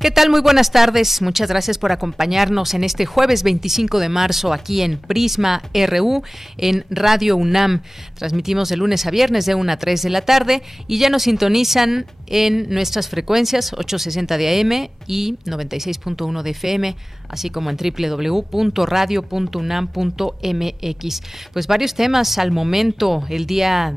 ¿Qué tal? Muy buenas tardes. Muchas gracias por acompañarnos en este jueves 25 de marzo aquí en Prisma RU en Radio UNAM. Transmitimos de lunes a viernes de 1 a 3 de la tarde y ya nos sintonizan en nuestras frecuencias 860 de AM y 96.1 de FM, así como en www.radio.unam.mx. Pues varios temas al momento el día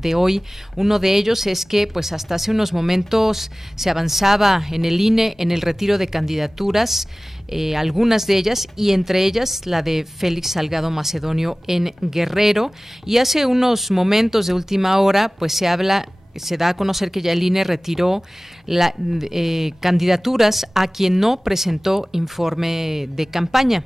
de hoy. Uno de ellos es que pues hasta hace unos momentos se avanzaba en el INE en el retiro de candidaturas, eh, algunas de ellas, y entre ellas la de Félix Salgado Macedonio en Guerrero. Y hace unos momentos de última hora, pues se habla se da a conocer que ya INE retiró eh, candidaturas a quien no presentó informe de campaña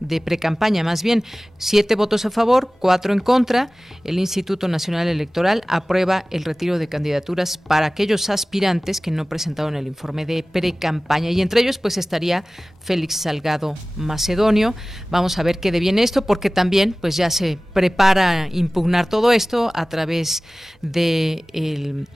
de precampaña, más bien siete votos a favor, cuatro en contra. El Instituto Nacional Electoral aprueba el retiro de candidaturas para aquellos aspirantes que no presentaron el informe de precampaña y entre ellos pues estaría Félix Salgado Macedonio. Vamos a ver qué deviene esto porque también pues ya se prepara impugnar todo esto a través de el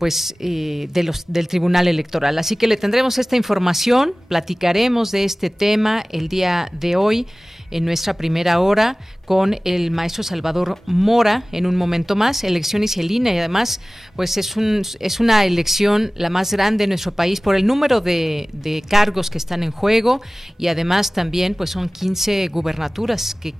pues eh, de los, del Tribunal Electoral. Así que le tendremos esta información, platicaremos de este tema el día de hoy en nuestra primera hora con el maestro Salvador Mora en un momento más, elecciones y el INE, y además pues es, un, es una elección la más grande en nuestro país por el número de, de cargos que están en juego y además también pues son 15 gubernaturas que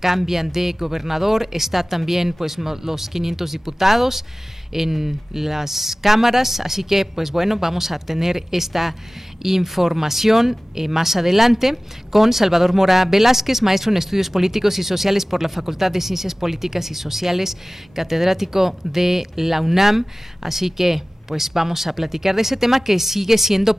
cambian de gobernador, está también pues los 500 diputados en las cámaras, así que pues bueno, vamos a tener esta información eh, más adelante con Salvador Mora Velázquez, maestro en estudios políticos y sociales por la Facultad de Ciencias Políticas y Sociales, catedrático de la UNAM, así que pues vamos a platicar de ese tema que sigue siendo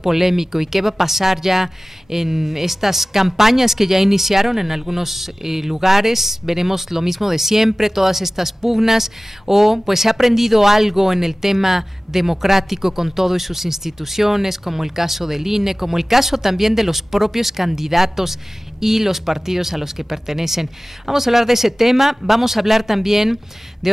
polémico y qué va a pasar ya en estas campañas que ya iniciaron en algunos eh, lugares. Veremos lo mismo de siempre, todas estas pugnas o pues se ha aprendido algo en el tema democrático con todo y sus instituciones, como el caso del INE, como el caso también de los propios candidatos y los partidos a los que pertenecen. Vamos a hablar de ese tema, vamos a hablar también de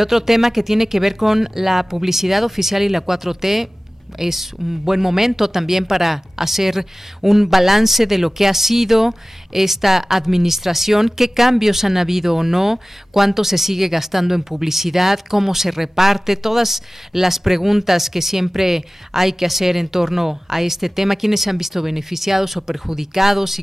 otro tema que tiene que ver con la publicidad oficial y la 4T es un buen momento también para hacer un balance de lo que ha sido esta administración, qué cambios han habido o no, cuánto se sigue gastando en publicidad, cómo se reparte, todas las preguntas que siempre hay que hacer en torno a este tema, quiénes se han visto beneficiados o perjudicados y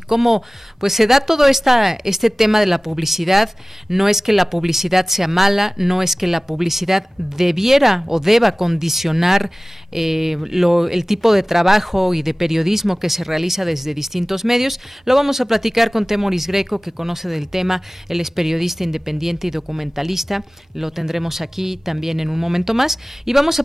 cómo pues se da todo esta, este tema de la publicidad. No es que la publicidad sea mala, no es que la publicidad debiera o deba condicionar eh, el tipo de trabajo y de periodismo que se realiza desde distintos medios. Lo vamos a platicar con Temoris Greco, que conoce del tema. Él es periodista independiente y documentalista. Lo tendremos aquí también en un momento más. Y vamos a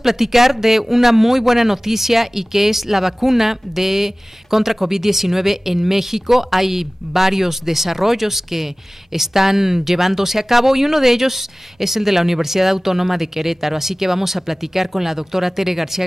platicar de una muy buena noticia y que es la vacuna de contra COVID-19 en México. Hay varios desarrollos que están llevándose a cabo y uno de ellos es el de la Universidad Autónoma de Querétaro. Así que vamos a platicar con la doctora Tere García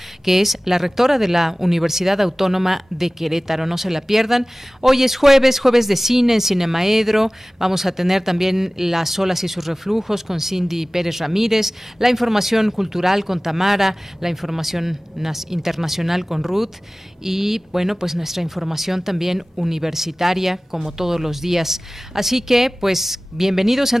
que es la rectora de la Universidad Autónoma de Querétaro. No se la pierdan. Hoy es jueves, jueves de cine en Cinemaedro. Vamos a tener también las olas y sus reflujos con Cindy Pérez Ramírez, la información cultural con Tamara, la información internacional con Ruth y, bueno, pues nuestra información también universitaria, como todos los días. Así que, pues, bienvenidos a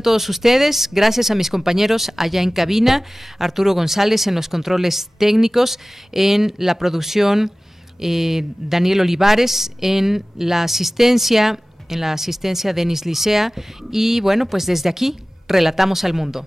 todos ustedes. Gracias a mis compañeros allá en cabina, Arturo González en los controles técnicos, en la producción eh, Daniel Olivares, en la asistencia, en la asistencia Denis Licea y bueno, pues desde aquí relatamos al mundo.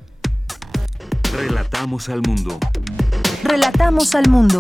Relatamos al mundo. Relatamos al mundo.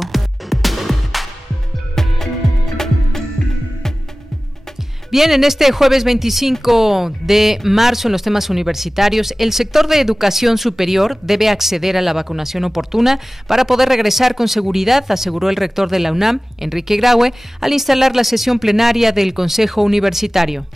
Bien, en este jueves 25 de marzo en los temas universitarios, el sector de educación superior debe acceder a la vacunación oportuna para poder regresar con seguridad, aseguró el rector de la UNAM, Enrique Graue, al instalar la sesión plenaria del Consejo Universitario.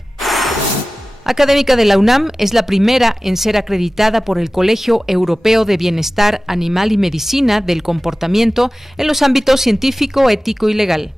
Académica de la UNAM es la primera en ser acreditada por el Colegio Europeo de Bienestar Animal y Medicina del Comportamiento en los ámbitos científico, ético y legal.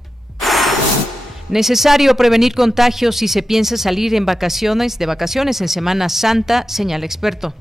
Necesario prevenir contagios si se piensa salir en vacaciones, de vacaciones en Semana Santa, señala experto.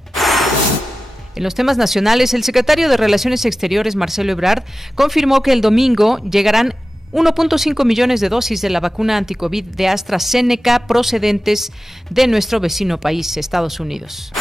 En los temas nacionales, el secretario de Relaciones Exteriores, Marcelo Ebrard, confirmó que el domingo llegarán 1.5 millones de dosis de la vacuna anticovid de AstraZeneca procedentes de nuestro vecino país, Estados Unidos.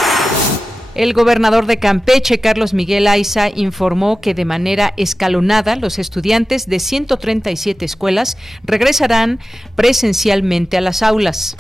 El gobernador de Campeche, Carlos Miguel Aiza, informó que de manera escalonada los estudiantes de 137 escuelas regresarán presencialmente a las aulas.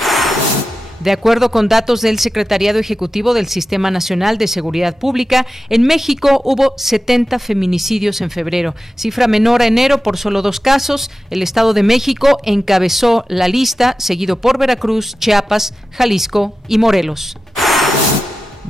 De acuerdo con datos del Secretariado Ejecutivo del Sistema Nacional de Seguridad Pública, en México hubo 70 feminicidios en febrero, cifra menor a enero por solo dos casos. El Estado de México encabezó la lista, seguido por Veracruz, Chiapas, Jalisco y Morelos.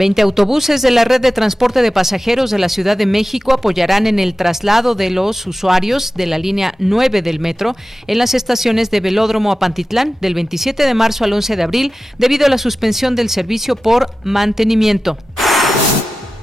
20 autobuses de la red de transporte de pasajeros de la Ciudad de México apoyarán en el traslado de los usuarios de la línea 9 del metro en las estaciones de Velódromo a Pantitlán del 27 de marzo al 11 de abril debido a la suspensión del servicio por mantenimiento.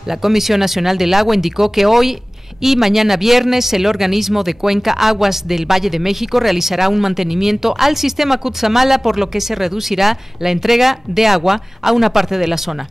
La Comisión Nacional del Agua indicó que hoy y mañana viernes el organismo de Cuenca Aguas del Valle de México realizará un mantenimiento al sistema Cutzamala, por lo que se reducirá la entrega de agua a una parte de la zona.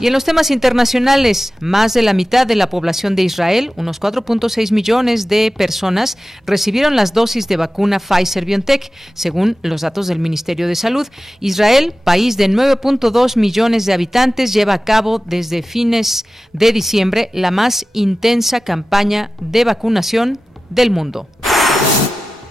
Y en los temas internacionales, más de la mitad de la población de Israel, unos 4.6 millones de personas, recibieron las dosis de vacuna Pfizer-BioNTech, según los datos del Ministerio de Salud. Israel, país de 9.2 millones de habitantes, lleva a cabo desde fines de diciembre la más intensa campaña de vacunación del mundo.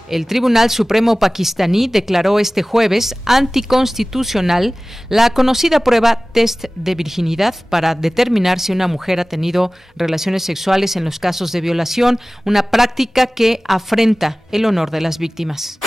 El Tribunal Supremo pakistaní declaró este jueves anticonstitucional la conocida prueba test de virginidad para determinar si una mujer ha tenido relaciones sexuales en los casos de violación, una práctica que afrenta el honor de las víctimas.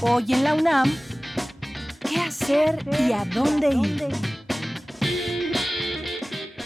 Hoy en la UNAM, ¿qué hacer y a dónde ir?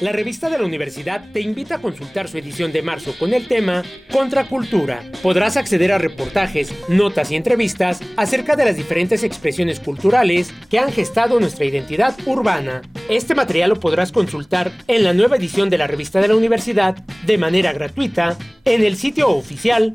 La revista de la universidad te invita a consultar su edición de marzo con el tema Contracultura. Podrás acceder a reportajes, notas y entrevistas acerca de las diferentes expresiones culturales que han gestado nuestra identidad urbana. Este material lo podrás consultar en la nueva edición de la revista de la universidad de manera gratuita en el sitio oficial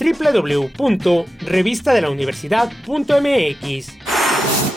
www.revistadelauniversidad.mx.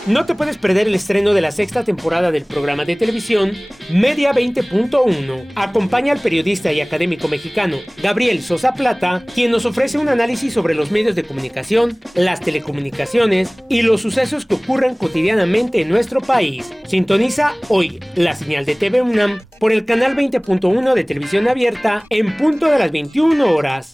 No te puedes perder el estreno de la sexta temporada del programa de televisión Media 20.1. Acompaña al periodista y académico mexicano Gabriel Sosa Plata, quien nos ofrece un análisis sobre los medios de comunicación, las telecomunicaciones y los sucesos que ocurren cotidianamente en nuestro país. Sintoniza hoy la señal de TV UNAM por el canal 20.1 de televisión abierta en punto de las 21 horas.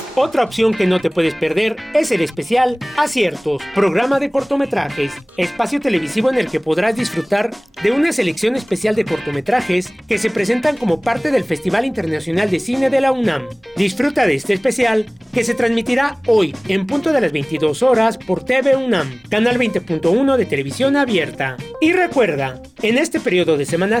Otra opción que no te puedes perder es el especial Aciertos, programa de cortometrajes, espacio televisivo en el que podrás disfrutar de una selección especial de cortometrajes que se presentan como parte del Festival Internacional de Cine de la UNAM. Disfruta de este especial que se transmitirá hoy en punto de las 22 horas por TV UNAM, canal 20.1 de televisión abierta. Y recuerda, en este periodo de Semana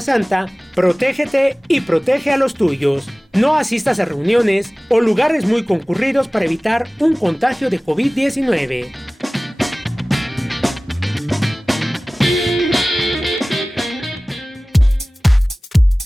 Santa, protégete y protege a los tuyos. No asistas a reuniones o lugares muy concurridos para evitar un contagio de COVID-19.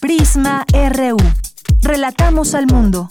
Prisma RU. Relatamos al mundo.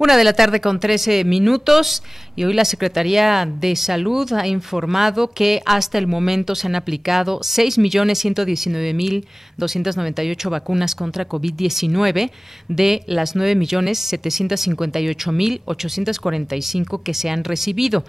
Una de la tarde con 13 minutos y hoy la Secretaría de Salud ha informado que hasta el momento se han aplicado 6.119.298 vacunas contra COVID-19 de las 9.758.845 que se han recibido.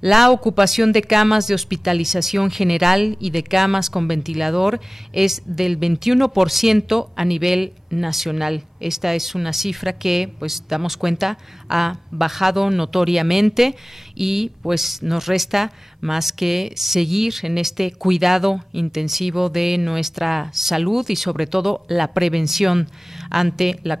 La ocupación de camas de hospitalización general y de camas con ventilador es del 21% a nivel nacional. Esta es una cifra que, pues, damos cuenta, ha bajado notoriamente y pues nos resta más que seguir en este cuidado intensivo de nuestra salud y sobre todo la prevención ante la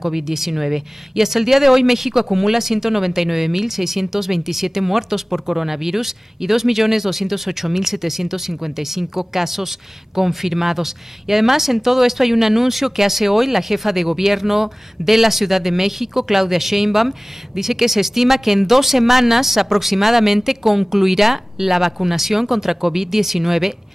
COVID-19. Y hasta el día de hoy México acumula 199.627 muertos por coronavirus y 2.208.755 casos confirmados. Y además en todo esto hay un anuncio que hace hoy la jefa de gobierno de la Ciudad de México, Claudia Sheinbaum, dice que se estima que en dos semanas aproximadamente concluirá la vacunación contra COVID-19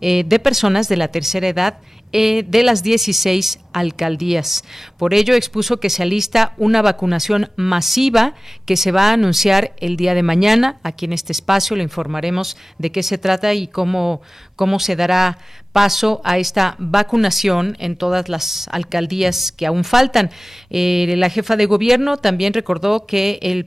eh, de personas de la tercera edad eh, de las 16 alcaldías. Por ello expuso que se alista una vacunación masiva que se va a anunciar el día de mañana. Aquí en este espacio le informaremos de qué se trata y cómo, cómo se dará paso a esta vacunación en todas las alcaldías que aún faltan. Eh, la jefa de gobierno también recordó que el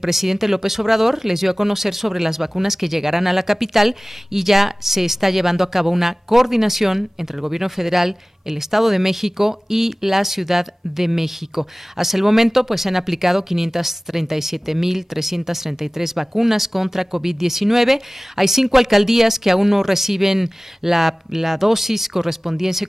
presidente López Obrador les dio a conocer sobre las vacunas que llegarán a la capital y ya se está llevando a cabo una coordinación entre el gobierno federal, el Estado de México y la Ciudad de México. Hasta el momento, pues se han aplicado 537.333 vacunas contra COVID-19. Hay cinco alcaldías que aún no reciben la, dosis correspondiente,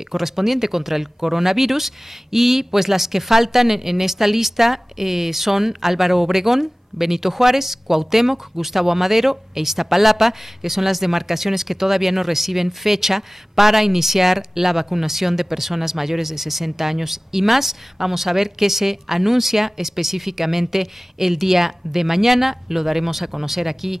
correspondiente contra el coronavirus y pues las que faltan en, esta lista eh, son Álvaro Obregón, Benito Juárez, Cuauhtémoc, Gustavo Amadero e Iztapalapa, que son las demarcaciones que todavía no reciben fecha para iniciar la vacunación de personas mayores de 60 años y más. Vamos a ver qué se anuncia específicamente el día de mañana. Lo daremos a conocer aquí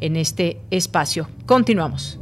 en este espacio. Continuamos.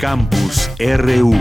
Campus RU.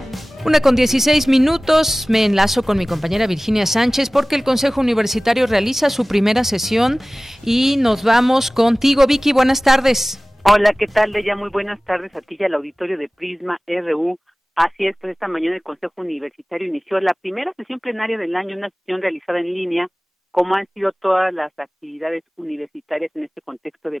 Una con 16 minutos, me enlazo con mi compañera Virginia Sánchez porque el Consejo Universitario realiza su primera sesión y nos vamos contigo, Vicky. Buenas tardes. Hola, ¿qué tal, Leya? Muy buenas tardes a ti y al auditorio de Prisma RU. Así es, pues esta mañana el Consejo Universitario inició la primera sesión plenaria del año, una sesión realizada en línea, como han sido todas las actividades universitarias en este contexto de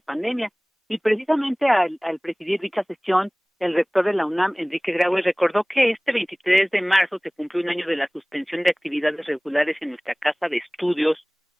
pandemia. Y precisamente al, al presidir dicha sesión, el rector de la UNAM, Enrique Graue, recordó que este 23 de marzo se cumplió un año de la suspensión de actividades regulares en nuestra casa de estudios,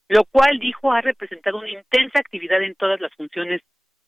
lo cual dijo ha representado una intensa actividad en todas las funciones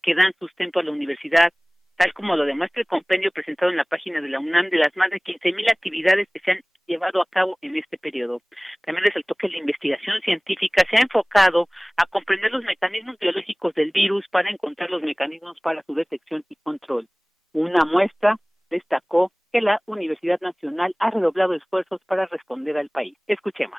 que dan sustento a la universidad, tal como lo demuestra el compendio presentado en la página de la UNAM de las más de 15.000 actividades que se han llevado a cabo en este periodo. También resaltó que la investigación científica se ha enfocado a comprender los mecanismos biológicos del virus para encontrar los mecanismos para su detección y control. Una muestra destacó que la Universidad Nacional ha redoblado esfuerzos para responder al país. Escuchemos.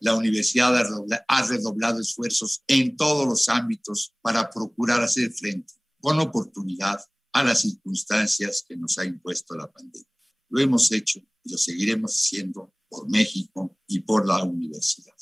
La universidad ha redoblado esfuerzos en todos los ámbitos para procurar hacer frente con oportunidad a las circunstancias que nos ha impuesto la pandemia. Lo hemos hecho y lo seguiremos haciendo por México y por la universidad.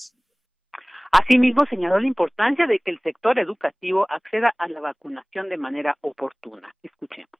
Asimismo, señaló la importancia de que el sector educativo acceda a la vacunación de manera oportuna. Escuchemos.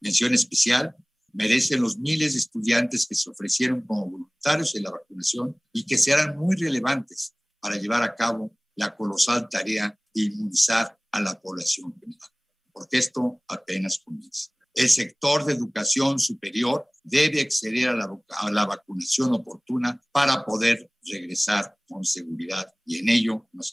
Mención especial merecen los miles de estudiantes que se ofrecieron como voluntarios en la vacunación y que serán muy relevantes para llevar a cabo la colosal tarea de inmunizar a la población general, porque esto apenas comienza. El sector de educación superior debe acceder a la, a la, vacunación oportuna para poder regresar con seguridad y en ello nos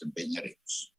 empeñaremos.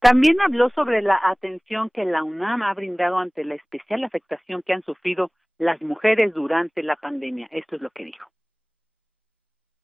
También habló sobre la atención que la UNAM ha brindado ante la especial afectación que han sufrido las mujeres durante la pandemia. Esto es lo que dijo.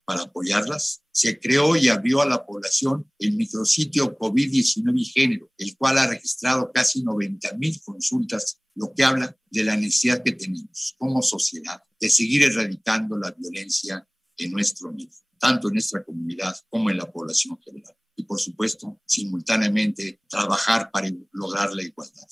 Para apoyarlas, se creó y abrió a la población el micrositio COVID-19 y género, el cual ha registrado casi 90 mil consultas, lo que habla de la necesidad que tenemos como sociedad de seguir erradicando la violencia en nuestro medio, tanto en nuestra comunidad como en la población general y, por supuesto, simultáneamente trabajar para lograr la igualdad.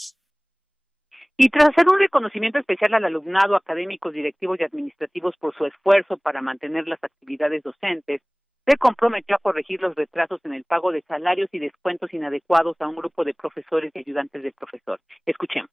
Y tras hacer un reconocimiento especial al alumnado, académicos, directivos y administrativos por su esfuerzo para mantener las actividades docentes, se comprometió a corregir los retrasos en el pago de salarios y descuentos inadecuados a un grupo de profesores y ayudantes del profesor. Escuchemos.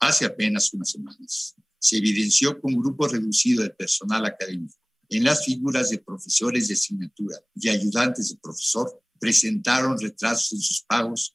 Hace apenas unas semanas se evidenció que un grupo reducido de personal académico en las figuras de profesores de asignatura y ayudantes de profesor presentaron retrasos en sus pagos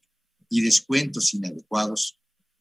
y descuentos inadecuados,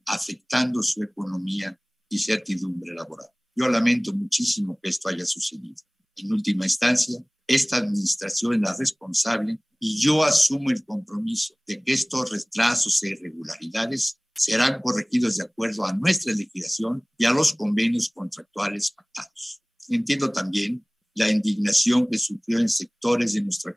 afectando su economía y certidumbre laboral. Yo lamento muchísimo que esto haya sucedido. En última instancia, esta administración es la responsable y yo asumo el compromiso de que estos retrasos e irregularidades serán corregidos de acuerdo a nuestra legislación y a los convenios contractuales pactados. Entiendo también la indignación que sufrió en sectores de nuestra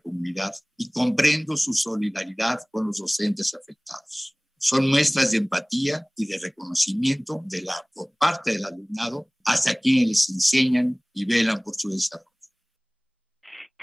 comunidad y comprendo su solidaridad con los docentes afectados. Son muestras de empatía y de reconocimiento de la, por parte del alumnado hasta quienes les enseñan y velan por su desarrollo.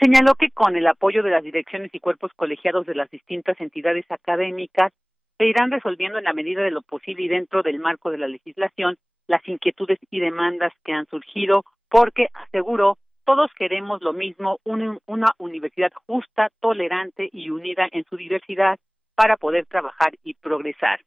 Señaló que con el apoyo de las direcciones y cuerpos colegiados de las distintas entidades académicas, se irán resolviendo en la medida de lo posible y dentro del marco de la legislación las inquietudes y demandas que han surgido, porque, aseguró, todos queremos lo mismo, una universidad justa, tolerante y unida en su diversidad para poder trabajar y progresar.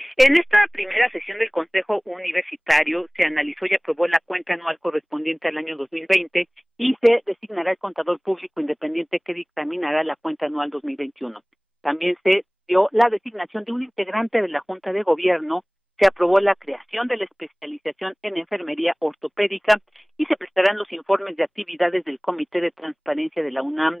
En esta primera sesión del Consejo Universitario se analizó y aprobó la cuenta anual correspondiente al año 2020 y se designará el contador público independiente que dictaminará la cuenta anual 2021. También se dio la designación de un integrante de la Junta de Gobierno se aprobó la creación de la especialización en enfermería ortopédica y se prestarán los informes de actividades del Comité de Transparencia de la UNAM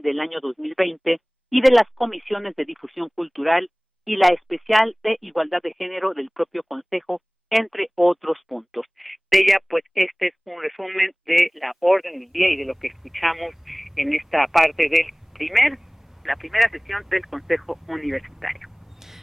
del año 2020 y de las comisiones de difusión cultural y la especial de igualdad de género del propio Consejo, entre otros puntos. De ella, pues, este es un resumen de la orden del día y de lo que escuchamos en esta parte del primer, la primera sesión del Consejo Universitario.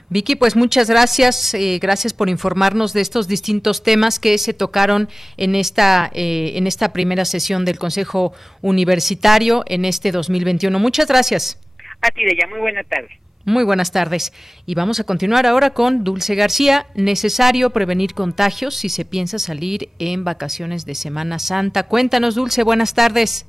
Vicky, pues muchas gracias. Eh, gracias por informarnos de estos distintos temas que se tocaron en esta, eh, en esta primera sesión del Consejo Universitario en este 2021. Muchas gracias. A ti, Deya. Muy buenas tardes. Muy buenas tardes. Y vamos a continuar ahora con Dulce García. Necesario prevenir contagios si se piensa salir en vacaciones de Semana Santa. Cuéntanos, Dulce, buenas tardes.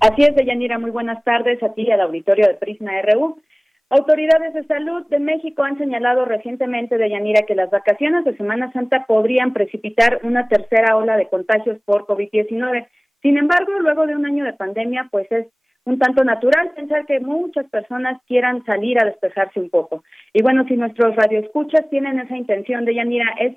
Así es, Deyanira, muy buenas tardes a ti y al auditorio de Prisma RU. Autoridades de salud de México han señalado recientemente, de Yanira, que las vacaciones de Semana Santa podrían precipitar una tercera ola de contagios por COVID-19. Sin embargo, luego de un año de pandemia, pues es un tanto natural pensar que muchas personas quieran salir a despejarse un poco. Y bueno, si nuestros radioescuchas tienen esa intención de Yanira, es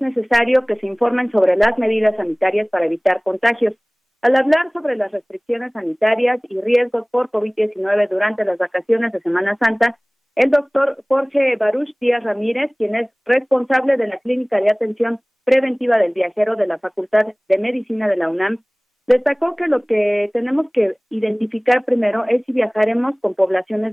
necesario que se informen sobre las medidas sanitarias para evitar contagios. Al hablar sobre las restricciones sanitarias y riesgos por COVID-19 durante las vacaciones de Semana Santa, el doctor Jorge Baruch Díaz Ramírez, quien es responsable de la Clínica de Atención Preventiva del Viajero de la Facultad de Medicina de la UNAM, destacó que lo que tenemos que identificar primero es si viajaremos con poblaciones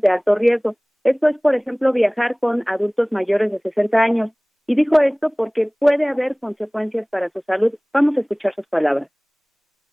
de alto riesgo. Esto es, por ejemplo, viajar con adultos mayores de 60 años. Y dijo esto porque puede haber consecuencias para su salud. Vamos a escuchar sus palabras.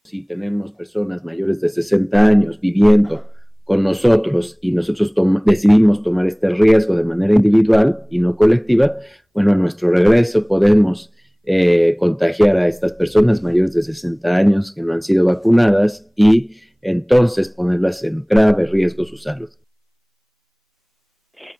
Si tenemos personas mayores de 60 años viviendo con nosotros y nosotros decidimos tomar este riesgo de manera individual y no colectiva, bueno, a nuestro regreso podemos eh, contagiar a estas personas mayores de 60 años que no han sido vacunadas y entonces ponerlas en grave riesgo su salud.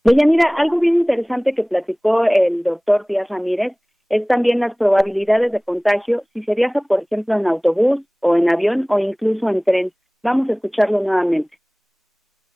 mira, algo bien interesante que platicó el doctor Díaz Ramírez es también las probabilidades de contagio si se viaja, por ejemplo, en autobús o en avión o incluso en tren. Vamos a escucharlo nuevamente.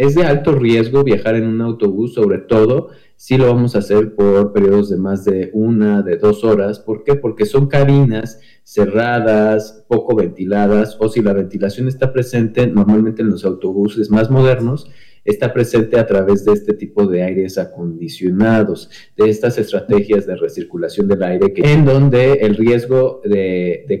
Es de alto riesgo viajar en un autobús, sobre todo si lo vamos a hacer por periodos de más de una, de dos horas. ¿Por qué? Porque son cabinas cerradas, poco ventiladas, o si la ventilación está presente, normalmente en los autobuses más modernos, está presente a través de este tipo de aires acondicionados, de estas estrategias de recirculación del aire, en donde el riesgo de, de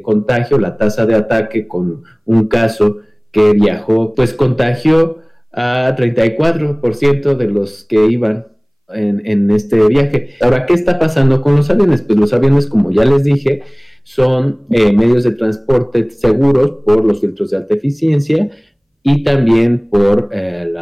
contagio, la tasa de ataque con un caso que viajó, pues contagió a 34% de los que iban en, este viaje. Ahora, ¿qué está pasando con los aviones? Pues los aviones, como ya les dije, son eh, medios de transporte seguros por los filtros de alta eficiencia y también por eh,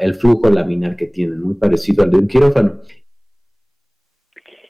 el flujo laminar que tienen, muy parecido al de un quirófano.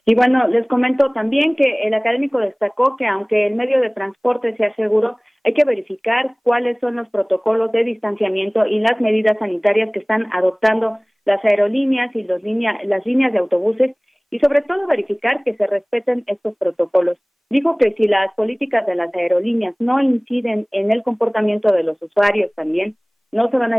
Y bueno, les comento también que el académico destacó que aunque el medio de transporte sea seguro, hay que verificar cuáles son los protocolos de distanciamiento y las medidas sanitarias que están adoptando las aerolíneas y los las líneas de autobuses y sobre todo verificar que se respeten estos protocolos. Dijo que si las políticas de las aerolíneas no inciden en el comportamiento de los usuarios también, no se van a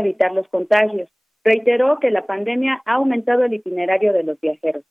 evitar los contagios. Reiteró que la pandemia ha aumentado el itinerario de los viajeros.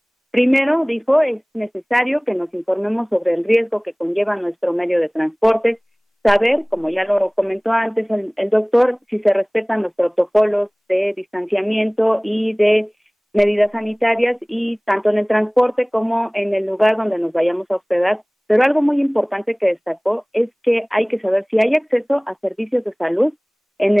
Primero, dijo, es necesario que nos informemos sobre el riesgo que conlleva nuestro medio de transporte. Saber, como ya lo comentó antes el, el doctor, si se respetan los protocolos de distanciamiento y de medidas sanitarias y tanto en el transporte como en el lugar donde nos vayamos a hospedar. Pero algo muy importante que destacó es que hay que saber si hay acceso a servicios de salud en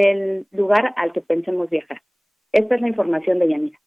el lugar al que pensemos viajar. Esta es la información de Yanira.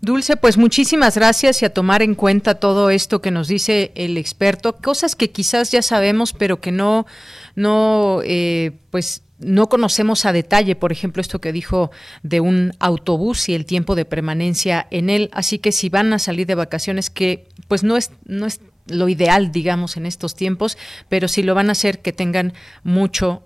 Dulce, pues muchísimas gracias y a tomar en cuenta todo esto que nos dice el experto, cosas que quizás ya sabemos, pero que no, no, eh, pues no conocemos a detalle, por ejemplo, esto que dijo de un autobús y el tiempo de permanencia en él. Así que si van a salir de vacaciones, que pues no es, no es lo ideal, digamos, en estos tiempos, pero si lo van a hacer, que tengan mucho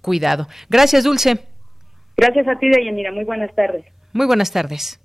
cuidado. Gracias, Dulce. Gracias a ti, Deyanira. Muy buenas tardes. Muy buenas tardes.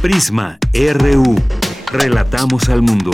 Prisma RU. Relatamos al mundo.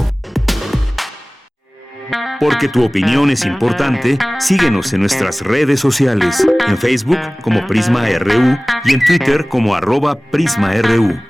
Porque tu opinión es importante, síguenos en nuestras redes sociales, en Facebook como Prisma RU y en Twitter como arroba PrismaRU.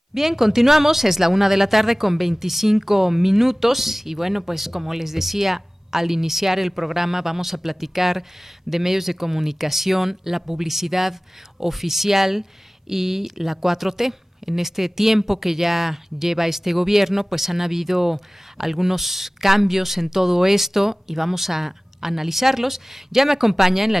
Bien, continuamos, es la una de la tarde con 25 minutos y bueno, pues como les decía al iniciar el programa vamos a platicar de medios de comunicación, la publicidad oficial y la 4T en este tiempo que ya lleva este gobierno, pues han habido algunos cambios en todo esto y vamos a analizarlos. Ya me acompaña en la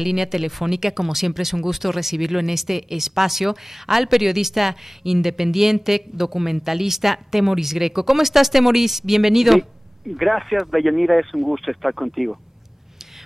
línea telefónica, como siempre es un gusto recibirlo en este espacio, al periodista independiente, documentalista Temoris Greco. ¿Cómo estás, Temoris? Bienvenido. Gracias, Deyanira, es un gusto estar contigo.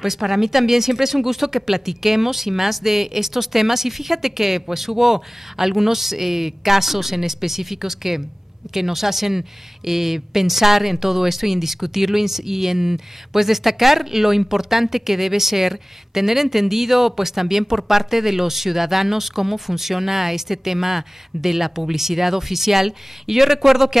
Pues para mí también siempre es un gusto que platiquemos y más de estos temas. Y fíjate que pues hubo algunos eh, casos en específicos que que nos hacen eh, pensar en todo esto y en discutirlo y, en pues destacar lo importante que debe ser tener entendido pues también por parte de los ciudadanos cómo funciona este tema de la publicidad oficial. Y yo recuerdo que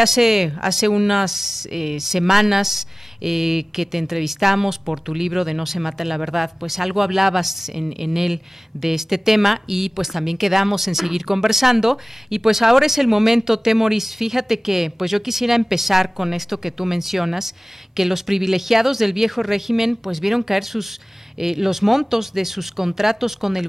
hace hace unas eh, semanas eh, que te entrevistamos por tu libro de No se mata la verdad pues algo hablabas en, en él de este tema y pues también quedamos en seguir conversando. Y pues ahora es el momento Temoris fíjate que pues yo quisiera empezar con esto que tú mencionas, que los privilegiados del viejo régimen pues vieron caer sus eh, los montos de sus contratos con el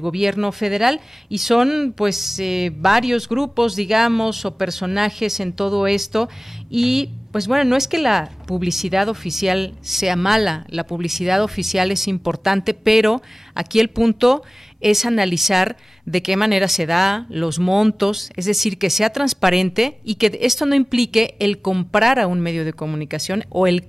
gobierno federal y son pues eh, varios grupos digamos o personajes en todo esto. Y pues bueno, no es que la publicidad oficial sea mala, la publicidad oficial es importante, pero aquí el punto es analizar de qué manera se da, los montos, es decir, que sea transparente y que esto no implique el comprar a un medio de comunicación o el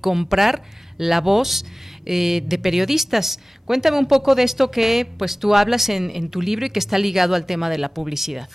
comprar la voz eh, de periodistas. Cuéntame un poco de esto que pues tú hablas en, tu libro y que está ligado al tema de la publicidad.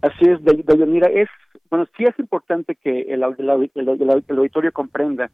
Así es, Mira, es, bueno, sí es importante que el, auditorio comprenda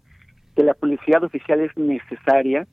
que la publicidad oficial es necesaria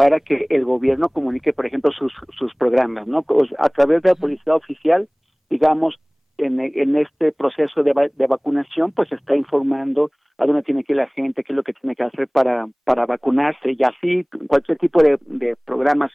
para que el gobierno comunique, por ejemplo, sus, sus programas, ¿no? A través de la publicidad oficial, digamos, en, en este proceso de, de vacunación, pues está informando a dónde tiene que ir la gente, qué es lo que tiene que hacer para, para vacunarse y así cualquier tipo de, de programas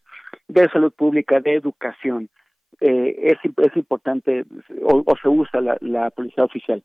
de salud pública, de educación. Eh, es, es importante o, o se usa la, la publicidad oficial.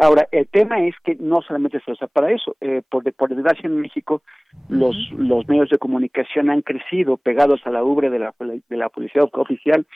Ahora, el tema es que no solamente se usa para eso. Eh, por, por desgracia en México, los, los medios de comunicación han crecido pegados a la ubre de la, de la policía oficial.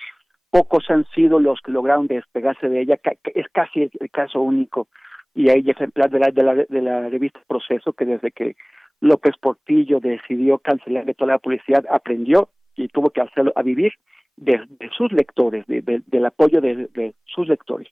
Pocos han sido los que lograron despegarse de ella. Es casi el, caso único. Y hay ejemplar de la, de, la, de la revista Proceso que desde que López Portillo decidió cancelar de toda la publicidad, aprendió y tuvo que hacerlo a vivir de, sus lectores, de, del apoyo de, de sus lectores.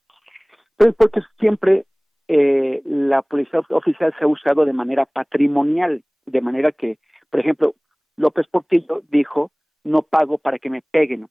Pero porque siempre eh, la policía oficial se ha usado de manera patrimonial, de manera que, por ejemplo, López Portillo dijo, no pago para que me peguen,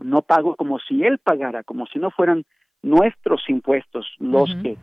no pago como si él pagara, como si no fueran nuestros impuestos los que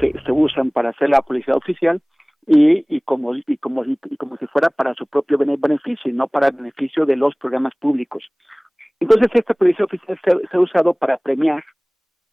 se, usan para hacer la policía oficial y, y como y como y, como si fuera para su propio beneficio y no para el beneficio de los programas públicos. Entonces esta policía oficial se ha usado para premiar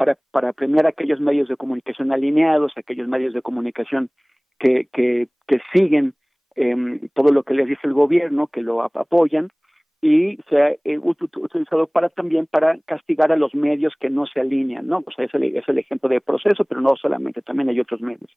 para, para premiar aquellos medios de comunicación alineados, aquellos medios de comunicación que, que, que siguen eh, todo lo que les dice el gobierno, que lo apoyan, y se ha eh, utilizado para también para castigar a los medios que no se alinean, ¿no? O sea, es el, es el ejemplo de proceso, pero no solamente, también hay otros medios.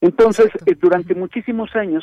Entonces, eh, durante muchísimos años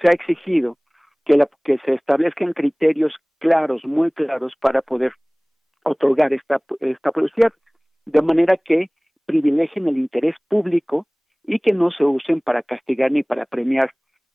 se ha exigido que, la, que se establezcan criterios claros, muy claros, para poder otorgar esta, esta publicidad, de manera que privilegien el interés público y que no se usen para castigar ni para premiar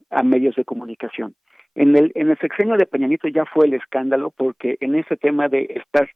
a medios de comunicación. En el, en el sexenio de Peñanito ya fue el escándalo porque en ese tema de estar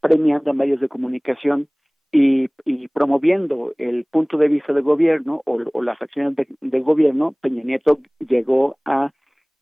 premiando a medios de comunicación y, promoviendo el punto de vista del gobierno o, las acciones del gobierno, Peña Nieto llegó a,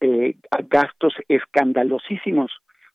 eh, a gastos escandalosísimos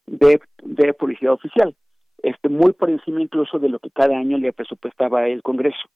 de, de publicidad oficial, este muy por encima incluso de lo que cada año le presupuestaba el Congreso.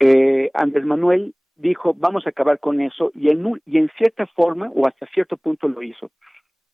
Eh, Andrés Manuel dijo, vamos a acabar con eso, y en, en cierta forma, o hasta cierto punto lo hizo,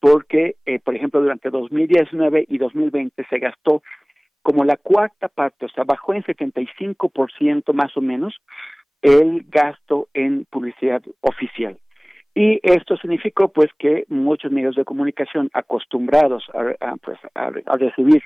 porque, eh, por ejemplo, durante 2019 y 2020 se gastó como la cuarta parte, o sea, bajó en 75% más o menos el gasto en publicidad oficial. Y esto significó pues que muchos medios de comunicación acostumbrados a, pues, a, recibir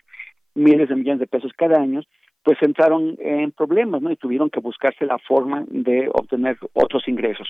miles de millones de pesos cada año, pues entraron en problemas, ¿no? Y tuvieron que buscarse la forma de obtener otros ingresos.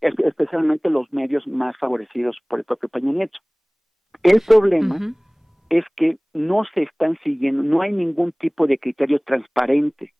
especialmente los medios más favorecidos por el propio Peña Nieto. El problema es que no se están siguiendo, no hay ningún tipo de criterio transparente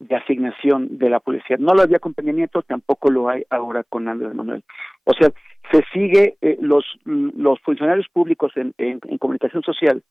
de asignación de la policía. No lo había con Peña Nieto, tampoco lo hay ahora con Andrés Manuel. O sea, se sigue, eh, los, los funcionarios públicos en, en, comunicación social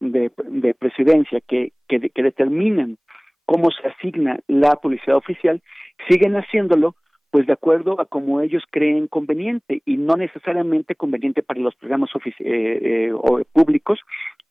de, de presidencia que, que, que determinan cómo se asigna la publicidad oficial, siguen haciéndolo pues de acuerdo a como ellos creen conveniente y no necesariamente conveniente para los programas eh, eh, públicos,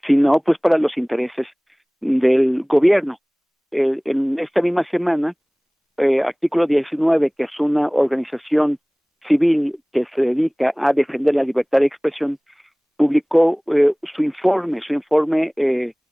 sino pues para los intereses del gobierno. Eh, en esta misma semana, artículo 19, que es una organización civil que se dedica a defender la libertad de expresión, publicó su informe, su informe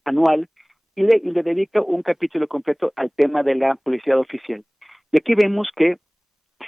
anual, y le, y le dedica un capítulo completo al tema de la publicidad oficial. Y aquí vemos que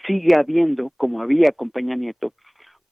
sigue habiendo, como había con Peña Nieto,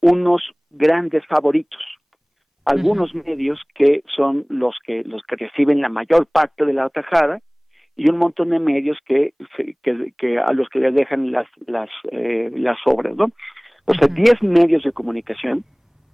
unos grandes favoritos. Algunos medios que son los que los que reciben la mayor parte de la tajada y un montón de medios que, que, a los que les dejan las las eh, las obras, ¿no? O sea, 10 medios de comunicación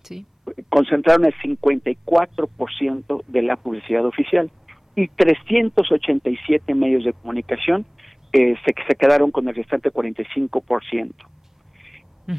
sí. Concentraron el 54% de la publicidad oficial y 387 medios de comunicación eh, se, se quedaron con el restante 45%.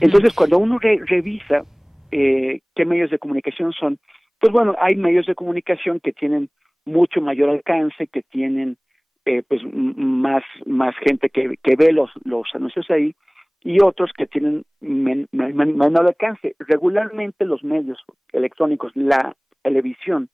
Entonces, cuando uno revisa eh, qué medios de comunicación son, pues bueno, hay medios de comunicación que tienen mucho mayor alcance, que tienen eh, pues más más gente que, que ve los los anuncios ahí y otros que tienen menor alcance. Regularmente los medios electrónicos, la televisión,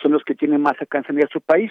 son los que tienen más alcance en su país.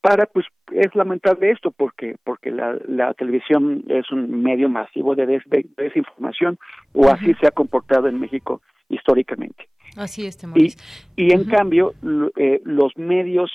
Para pues es lamentable esto porque porque la, la televisión es un medio masivo de, desinformación o así se ha comportado en México históricamente. Así es y, y en cambio eh, los medios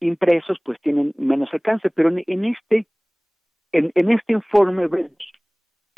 impresos pues tienen menos alcance pero en, este en, en, este informe vemos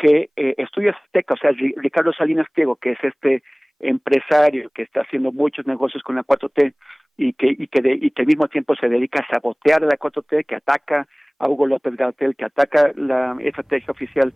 que eh, Estudios Azteca, o sea, Ricardo Salinas Pliego, que es este empresario que está haciendo muchos negocios con la 4T, y que y que, de, y que al mismo tiempo se dedica a sabotear la 4T, que ataca a Hugo López Gatel, que ataca la estrategia oficial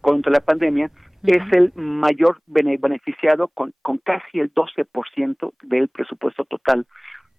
contra la pandemia, es el mayor beneficiado con, con casi el 12% del presupuesto total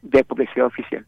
de publicidad oficial.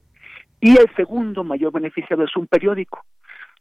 Y el segundo mayor beneficiado es un periódico.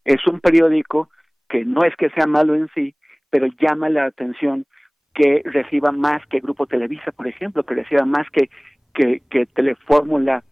Es un periódico que no es que sea malo en sí, pero llama la atención que reciba más que Grupo Televisa, por ejemplo, que reciba más que que, que Telefórmula,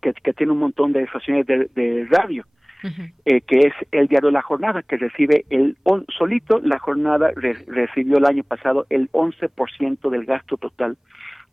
que, que tiene un montón de estaciones de, radio, eh, que es el diario La Jornada, que recibe el solito, La Jornada recibió el año pasado el 11% del gasto total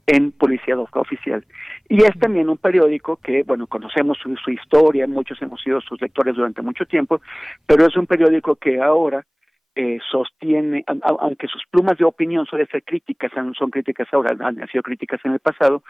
en policía oficial. Y es también un periódico que, bueno, conocemos su, su, historia, muchos hemos sido sus lectores durante mucho tiempo, pero es un periódico que ahora eh, sostiene, aunque sus plumas de opinión suelen ser críticas, son críticas ahora, han sido críticas en el pasado,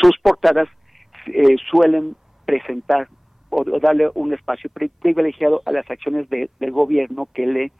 sus portadas eh, suelen presentar o, darle un espacio privilegiado a las acciones del gobierno que le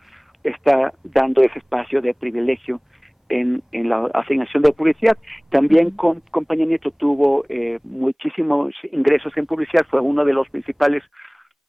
está dando ese espacio de privilegio en, en la asignación de publicidad. También con Compañía Nieto tuvo eh, muchísimos ingresos en publicidad, fue uno de los principales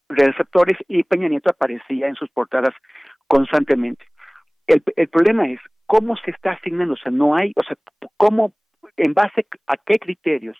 receptores y Peña Nieto aparecía en sus portadas constantemente. El, el problema es cómo se está asignando, o sea, no hay, o sea, cómo, en base a qué criterios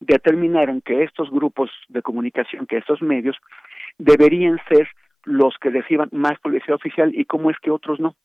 determinaron que estos grupos de comunicación, que estos medios, deberían ser los que reciban más publicidad oficial y cómo es que otros no.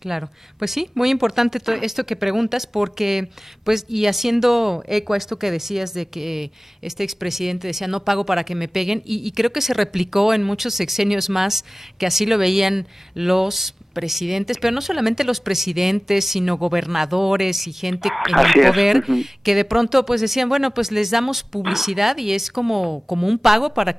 Claro, pues sí, muy importante esto que preguntas porque, pues, y haciendo eco a esto que decías de que este expresidente decía no pago para que me peguen y, y creo que se replicó en muchos sexenios más que así lo veían los presidentes, pero no solamente los presidentes, sino gobernadores y gente en el poder que de pronto pues decían, bueno, pues les damos publicidad y es como como un pago para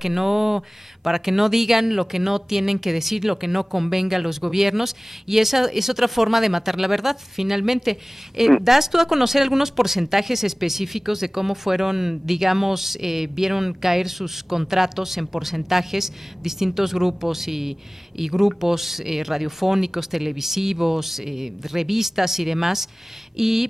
que no para que no digan lo que no tienen que decir, lo que no convenga a los gobiernos y esa es otra forma de matar la verdad, finalmente. Eh, mm. ¿Das tú a conocer algunos porcentajes específicos de cómo fueron, digamos, eh, vieron caer sus contratos en porcentajes distintos grupos y, y grupos eh, radiofónicos, televisivos, eh, revistas y demás. Y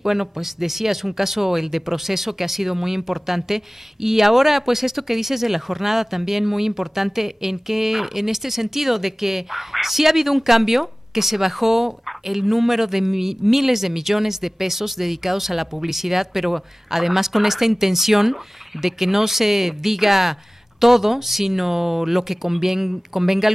bueno, pues decías un caso, el de proceso, que ha sido muy importante. Y ahora, pues esto que dices de la jornada también muy importante, en que, en este sentido, de que sí ha habido un cambio, que se bajó el número de miles de millones de pesos dedicados a la publicidad, pero además con esta intención de que no se diga todo, sino lo que convenga al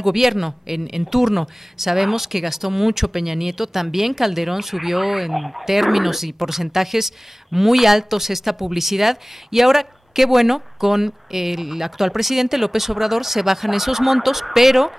gobierno en, turno. Sabemos que gastó mucho Peña Nieto, también Calderón subió en términos y porcentajes muy altos esta publicidad y ahora qué bueno, con el actual presidente López Obrador se bajan esos montos, pero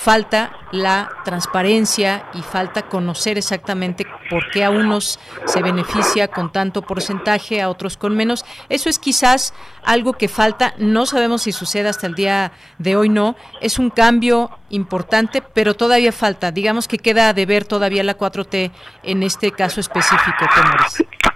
falta la transparencia y falta conocer exactamente por qué a unos se beneficia con tanto porcentaje, a otros con menos. Eso es quizás algo que falta, no sabemos si sucede hasta el día de hoy, no. Es un cambio importante, pero todavía falta. Digamos que queda de ver todavía la 4T en este caso específico.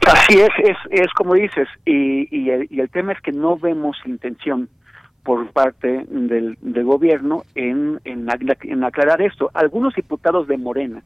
Así es, es, es como dices, y, y, el, y el tema es que no vemos intención por parte del, gobierno en, en, aclarar esto. Algunos diputados de Morena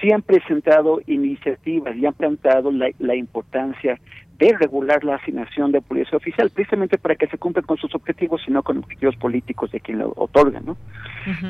sí han presentado iniciativas y han planteado la, importancia de regular la asignación de policía oficial, precisamente para que se cumplan con sus objetivos y no con objetivos políticos de quien lo otorga, ¿no?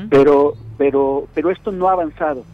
Pero, pero, pero esto no ha avanzado.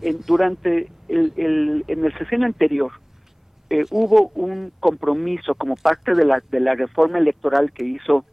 En, durante el, el, en el sesión anterior eh, hubo un compromiso como parte de la de la reforma electoral que hizo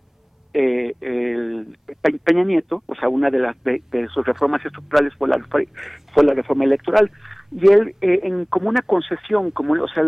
eh, el Peña Nieto, o sea, una de las de, sus reformas estructurales fue la fue la reforma electoral. Y él eh, en como una concesión, como o sea,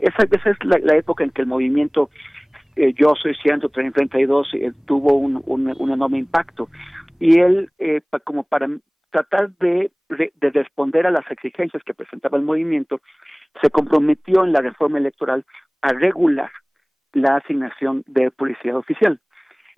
esa, esa es la, época en que el movimiento eh, Yo soy 132 eh, tuvo un, un, enorme impacto. Y él eh, como para tratar de, de, de responder a las exigencias que presentaba el movimiento se comprometió en la reforma electoral a regular la asignación de policía oficial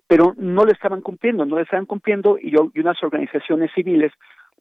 pero no lo estaban cumpliendo, no lo estaban cumpliendo y, unas organizaciones civiles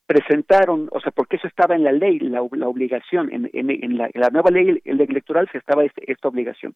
presentaron, o sea, porque eso estaba en la ley, la, obligación, en, en, la, nueva ley electoral se estaba este, esta obligación.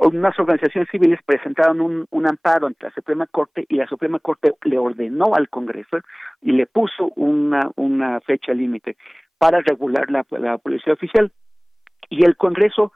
unas organizaciones civiles presentaron un, amparo ante la Suprema Corte y la Suprema Corte le ordenó al Congreso y le puso una, una fecha límite para regular la, la policía oficial. Y el Congreso,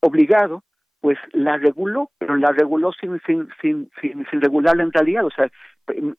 obligado, pues la reguló, pero la reguló sin, sin, sin, sin, sin regularla en realidad, o sea,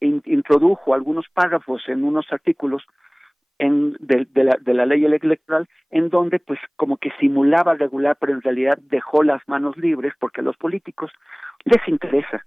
introdujo algunos párrafos en unos artículos en, de, de, la, de la ley electoral en donde pues como que simulaba regular, pero en realidad dejó las manos libres porque a los políticos les interesa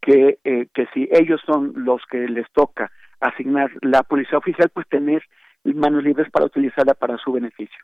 que, eh, que si ellos son los que les toca asignar la policía oficial, pues tener manos libres para utilizarla para su beneficio.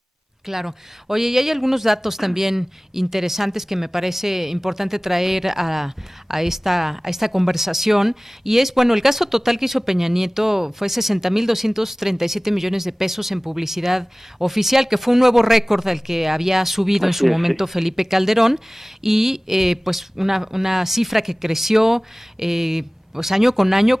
Claro. Oye, y hay algunos datos también interesantes que me parece importante traer a, a, esta, a esta conversación. Y es, bueno, el gasto total que hizo Peña Nieto fue 60.237 millones de pesos en publicidad oficial, que fue un nuevo récord al que había subido en su momento Felipe Calderón. Y eh, pues una, una cifra que creció. Eh, pues año con año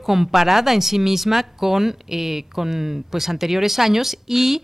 comparada en sí misma con, eh, con pues anteriores años y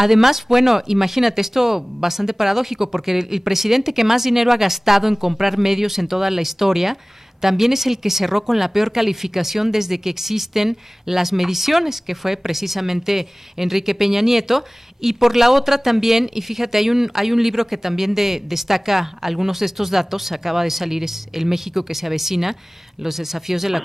Además, bueno, imagínate esto bastante paradójico, porque el, presidente que más dinero ha gastado en comprar medios en toda la historia también es el que cerró con la peor calificación desde que existen las mediciones, que fue precisamente Enrique Peña Nieto. Y por la otra también, y fíjate, hay un, hay un libro que también destaca algunos de estos datos, acaba de salir, es El México que se avecina, los desafíos de la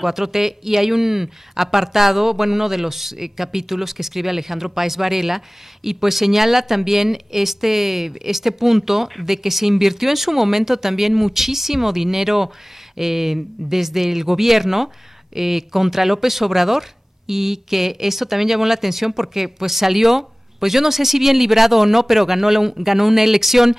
4T, y hay un apartado, bueno, uno de los eh, capítulos que escribe Alejandro Páez Varela, y pues señala también este, este punto de que se invirtió en su momento también muchísimo dinero eh, desde el gobierno eh, contra López Obrador y que esto también llamó la atención porque pues salió pues yo no sé si bien librado o no, pero ganó, ganó una elección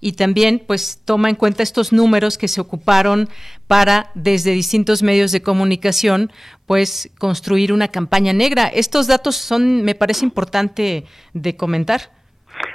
y también pues toma en cuenta estos números que se ocuparon para desde distintos medios de comunicación pues construir una campaña negra. Estos datos son, me parece importante de comentar.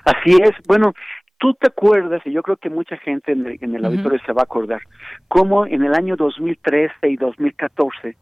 Así es. Bueno, tú te acuerdas, y yo creo que mucha gente en el, auditorio se va a acordar, cómo en el año 2013 y 2014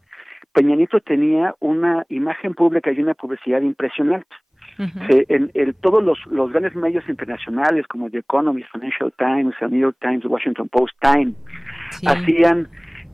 Peña Nieto tenía una imagen pública y una publicidad impresionante. en, todos los, los grandes medios internacionales como The Economist, Financial Times, el New York Times, Washington Post, Time, hacían,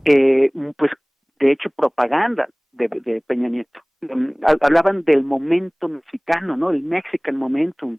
eh, pues, de hecho, propaganda de, de Peña Nieto. Um, hablaban del momento mexicano, ¿no? El Mexican Momentum.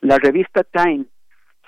La revista Time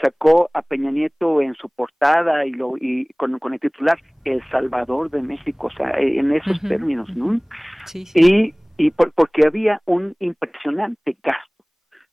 sacó a Peña Nieto en su portada y lo y con, con el titular El Salvador de México, o sea, en esos términos, ¿no? Sí, Y, y porque había un impresionante gasto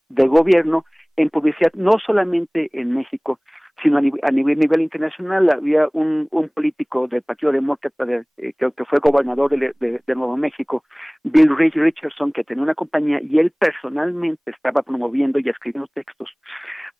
de gobierno en publicidad, no solamente en México, sino a, nivel, nivel, internacional. Había un, político del Partido Demócrata de, eh, que, fue gobernador de, Nuevo México, Bill Richardson, que tenía una compañía y él personalmente estaba promoviendo y escribiendo textos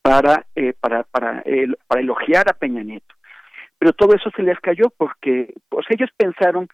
para, eh, para, para, para elogiar a Peña Nieto. Pero todo eso se les cayó porque pues ellos pensaron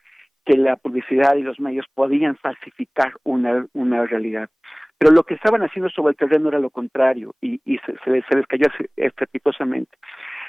que la publicidad y los medios podían falsificar una, una realidad. Pero lo que estaban haciendo sobre el terreno era lo contrario y, y se, se, les, se les cayó estrepitosamente.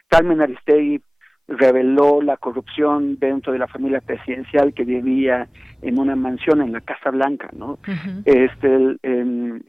Carmen Aristegui reveló la corrupción dentro de la familia presidencial que vivía en una mansión en la Casa Blanca, ¿no? Este, un,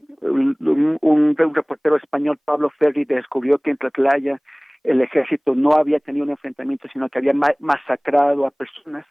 un, reportero español, Pablo Ferri, descubrió que en Tlatlaya el ejército no había tenido un enfrentamiento, sino que había masacrado a personas.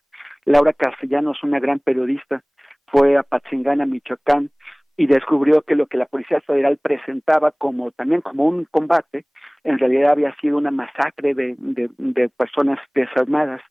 Laura Castellanos, una gran periodista, fue a Patzingana, Michoacán, y descubrió que lo que la Policía Federal presentaba como también como un combate, en realidad había sido una masacre de, de, personas desarmadas.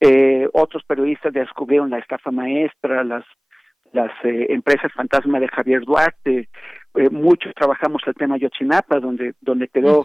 Eh, otros periodistas descubrieron la estafa maestra, las las eh, empresas fantasma de Javier Duarte, eh, muchos trabajamos el tema Yotzinapa, donde donde quedó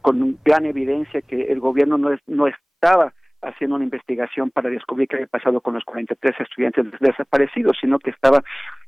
con gran evidencia que el gobierno no, no estaba haciendo una investigación para descubrir qué había pasado con los 43 estudiantes desaparecidos, sino que estaba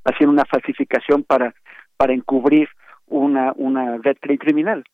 haciendo una falsificación para, para encubrir una, una red criminal.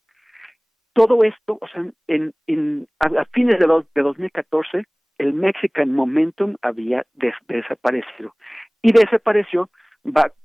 Todo esto, o sea, en, en, a, fines de, de 2014, el Mexican Momentum había desaparecido. Y desapareció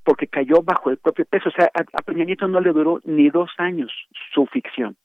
porque cayó bajo el propio peso. O sea, a, a Peña Nieto no le duró ni dos años su ficción.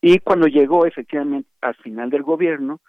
Y cuando llegó efectivamente al final del gobierno,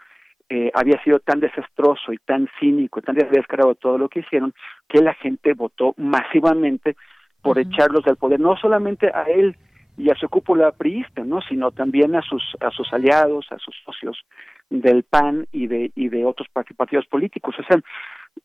eh, había sido tan desastroso y tan cínico, tan descarado todo lo que hicieron, que la gente votó masivamente por echarlos del poder, no solamente a él y a su cúpula priista, ¿no? sino también a sus a sus aliados, a sus socios del PAN y de y de otros partidos políticos. O sea,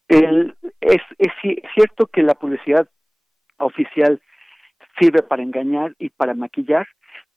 el, es, es cierto que la publicidad oficial sirve para engañar y para maquillar,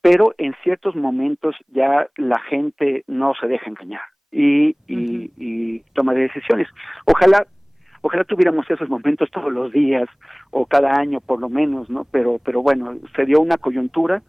pero en ciertos momentos ya la gente no se deja engañar y, y, toma de decisiones. Ojalá ojalá tuviéramos esos momentos todos los días o cada año por lo menos, ¿no? Pero pero bueno, se dio una coyuntura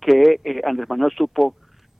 que eh, Andrés Manuel supo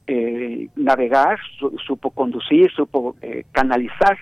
eh, navegar, supo conducir, supo eh, canalizar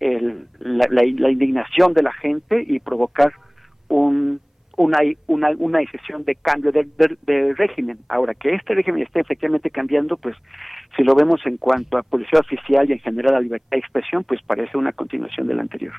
el, la, la, indignación de la gente y provocar un una, una, una decisión de cambio de, régimen. Ahora, que este régimen esté efectivamente cambiando, pues si lo vemos en cuanto a policía oficial y en general a libertad de expresión, pues parece una continuación del anterior.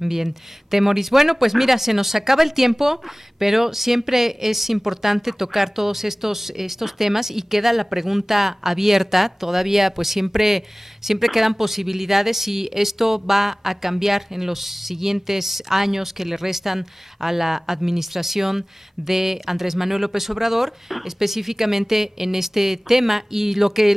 Bien, Temoris. Bueno, pues mira, se nos acaba el tiempo, pero siempre es importante tocar todos estos estos temas y queda la pregunta abierta. Todavía, pues siempre siempre quedan posibilidades y esto va a cambiar en los siguientes años que le restan a la administración de Andrés Manuel López Obrador, específicamente en este tema. Y lo que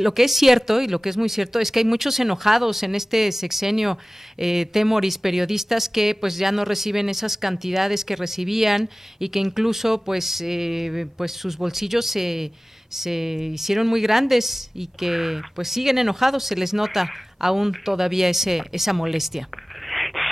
lo que es cierto y lo que es muy cierto es que hay muchos enojados en este sexenio, eh, Temoris, periodistas que pues ya no reciben esas cantidades que recibían y que incluso pues eh, pues sus bolsillos se, se hicieron muy grandes y que pues siguen enojados se les nota aún todavía ese esa molestia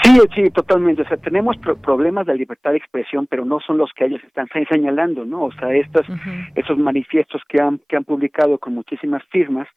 Sí, sí, totalmente. O sea, tenemos problemas de libertad de expresión, pero no son los que ellos están señalando, ¿no? O sea, estos, esos manifiestos que han, que han publicado con muchísimas firmas,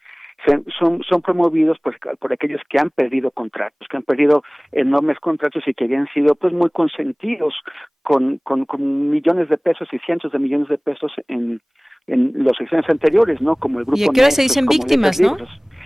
son, son promovidos pues, por aquellos que han perdido contratos, que han perdido enormes contratos y que habían sido pues muy consentidos con, con, con millones de pesos y cientos de millones de pesos en, en los secciones anteriores, ¿no? Como el grupo. Y ahora se dicen víctimas, ¿no?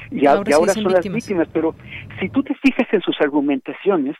Y, ahora, son las víctimas, pero si tú te fijas en sus argumentaciones,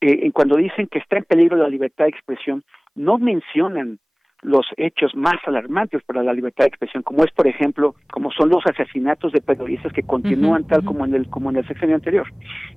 eh, cuando dicen que está en peligro la libertad de expresión, no mencionan los hechos más alarmantes para la libertad de expresión, como es, por ejemplo, como son los asesinatos de periodistas que continúan tal como en el como en el sexenio anterior.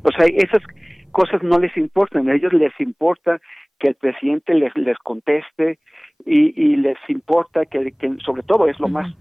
O sea, esas cosas no les importan, a ellos les importa que el presidente les les conteste y, y les importa que, que sobre todo es lo más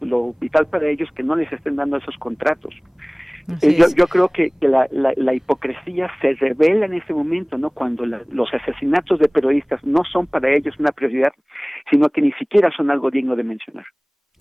lo vital para ellos que no les estén dando esos contratos. Eh, yo, yo, creo que, la, la, hipocresía se revela en ese momento, ¿no? Cuando los asesinatos de periodistas no son para ellos una prioridad, sino que ni siquiera son algo digno de mencionar.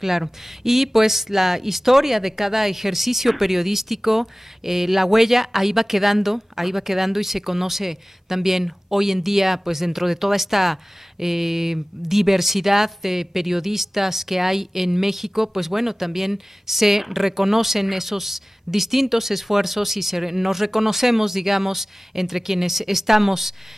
Claro. Y pues la historia de cada ejercicio periodístico, eh, la huella ahí va quedando, ahí va quedando y se conoce también hoy en día, pues dentro de toda esta eh, diversidad de periodistas que hay en México, pues bueno, también se reconocen esos distintos esfuerzos y se, nos reconocemos, digamos, entre quienes estamos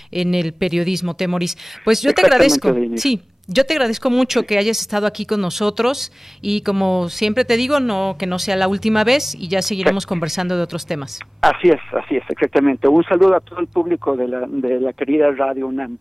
en el periodismo, Temoris. Pues yo te agradezco. Sí, yo te agradezco mucho que hayas estado aquí con nosotros y como siempre te digo, no que no sea la última vez y ya seguiremos conversando de otros temas. Así es, así es, exactamente. Un saludo a todo el público de la, de la querida Radio UNAM.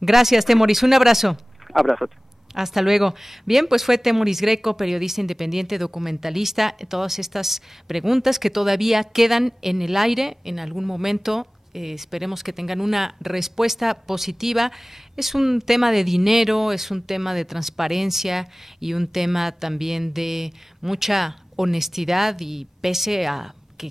Gracias, Temoris. Un abrazo. Abrazo. Hasta luego. Bien, pues fue Temoris Greco, periodista independiente, documentalista. Todas estas preguntas que todavía quedan en el aire en algún momento eh, esperemos que tengan una respuesta positiva. Es un tema de dinero, es un tema de transparencia y un tema también de mucha honestidad y pese a que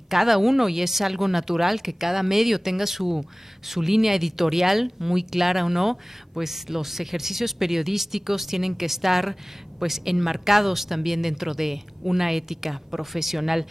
cada uno, y es algo natural, que cada medio tenga su, su línea editorial muy clara o no, pues los ejercicios periodísticos tienen que estar pues enmarcados también dentro de una ética profesional.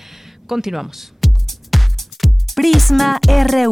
Continuamos. Prisma RU.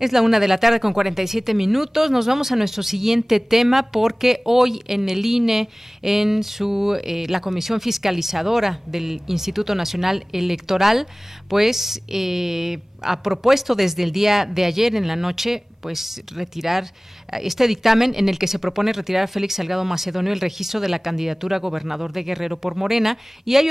Es la una de la tarde con 47 minutos. Nos vamos a nuestro siguiente tema porque hoy en el INE, en su eh, la comisión fiscalizadora del Instituto Nacional Electoral, pues eh, ha propuesto desde el día de ayer en la noche pues retirar este dictamen en el que se propone retirar a Félix Salgado Macedonio el registro de la candidatura a gobernador de Guerrero por Morena. Y hay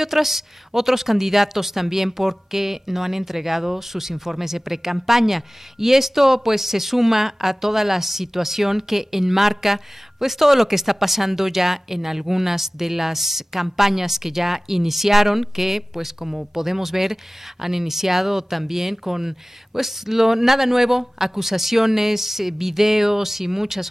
otras otros candidatos también porque no han entregado sus informes de precampaña. Y esto pues se suma a toda la situación que enmarca pues todo lo que está pasando ya en algunas de las campañas que ya iniciaron, que pues como podemos ver han iniciado también con pues lo nada nuevo, acusaciones, eh, videos y muchas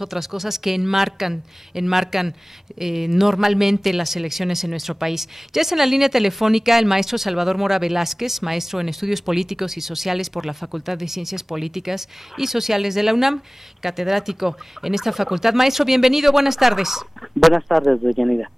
otras cosas que enmarcan enmarcan eh, normalmente las elecciones en nuestro país. Ya es en la línea telefónica el maestro Salvador Mora Velázquez, maestro en estudios políticos y sociales por la Facultad de Ciencias Políticas y Sociales de la UNAM, catedrático en esta facultad. Maestro, bienvenido buenas tardes. Buenas tardes, Deyanira.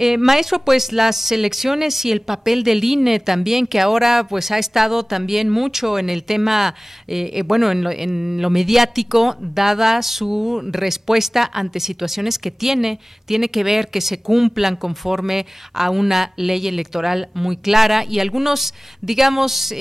Eh, maestro, pues las elecciones y el papel del INE también, que ahora pues ha estado también mucho en el tema, eh, eh, bueno, en lo, en lo, mediático, dada su respuesta ante situaciones que tiene, tiene que ver que se cumplan conforme a una ley electoral muy clara y algunos, digamos,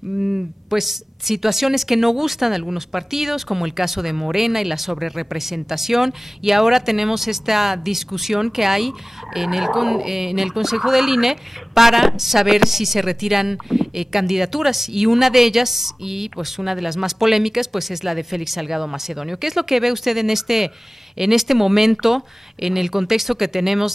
mm, pues situaciones que no gustan a algunos partidos, como el caso de Morena y la sobrerepresentación, y ahora tenemos esta discusión que hay en el, eh, en el Consejo del INE para saber si se retiran eh, candidaturas, y una de ellas, y pues una de las más polémicas, pues es la de Félix Salgado Macedonio. ¿Qué es lo que ve usted en este, en este momento, en el contexto que tenemos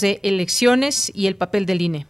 de elecciones y el papel del INE?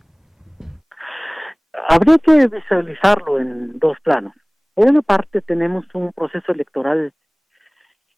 Habría que visualizarlo en dos planos por una parte tenemos un proceso electoral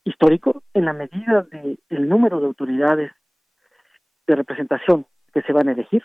histórico en la medida del el número de autoridades de representación que se van a elegir,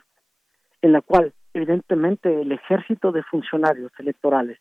en la cual evidentemente el ejército de funcionarios electorales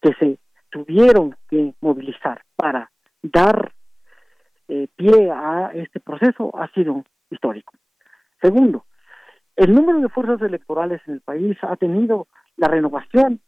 que se tuvieron que movilizar para dar eh, pie a este proceso ha sido histórico. Segundo, el número de fuerzas electorales en el país ha tenido la renovación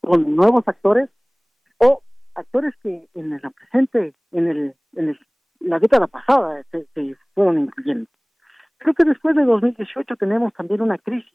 con nuevos actores o actores que en el presente, en, el, en la década pasada se, fueron incluyendo. Creo que después de 2018 tenemos también una crisis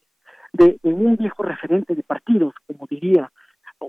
de, un viejo referente de partidos, como diría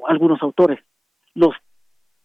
algunos autores. Los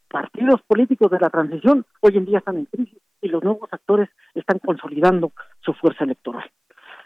partidos políticos de la transición hoy en día están en crisis y los nuevos actores están consolidando su fuerza electoral.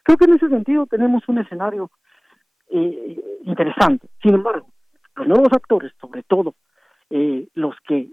Creo que en ese sentido tenemos un escenario eh, interesante. Sin embargo, los nuevos actores, sobre todo eh, los que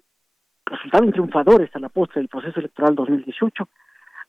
resultaron triunfadores a la postre del proceso electoral 2018,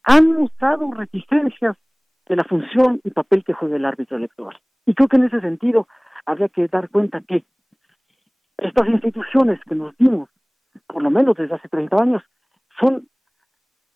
han mostrado reticencias de la función y papel que juega el árbitro electoral. Y creo que en ese sentido habría que dar cuenta que estas instituciones que nos dimos, por lo menos desde hace 30 años, son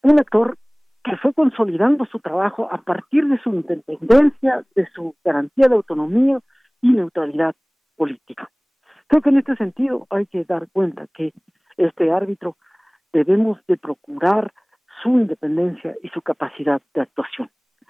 un actor que fue consolidando su trabajo a partir de su independencia, de su garantía de autonomía y neutralidad política. Creo que en este sentido hay que dar cuenta que este árbitro debemos de procurar su independencia y su capacidad de actuación.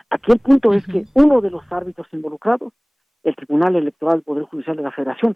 Aquí el punto es que uno de los árbitros involucrados, el Tribunal Electoral Poder Judicial de la Federación,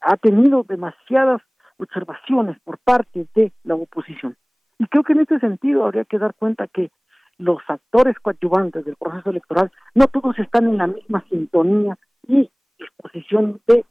ha tenido demasiadas observaciones por parte de la oposición. Y creo que en este sentido habría que dar cuenta que los actores coadyuvantes del proceso electoral no todos están en la misma sintonía y disposición de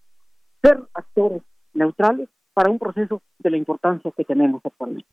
ser actores neutrales para un proceso de la importancia que tenemos actualmente.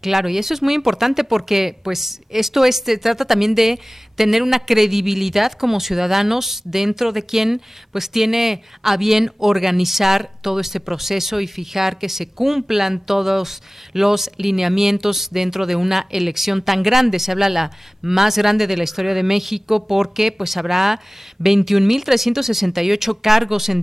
Claro, y eso es muy importante porque, pues, esto este trata también de tener una credibilidad como ciudadanos dentro de quien, pues, tiene a bien organizar todo este proceso y fijar que se cumplan todos los lineamientos dentro de una elección tan grande. Se habla la más grande de la historia de México porque, pues, habrá 21.368 cargos en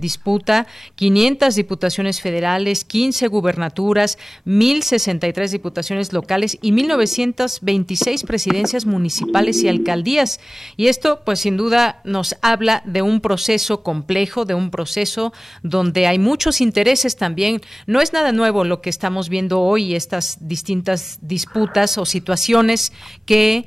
disputa, 500 diputaciones federales, 15 gubernaturas, 1.063 diputaciones locales y 1926 presidencias municipales y alcaldías. Y esto, pues sin duda, nos habla de un proceso complejo, de un proceso donde hay muchos intereses también. No es nada nuevo lo que estamos viendo hoy, estas distintas disputas o situaciones que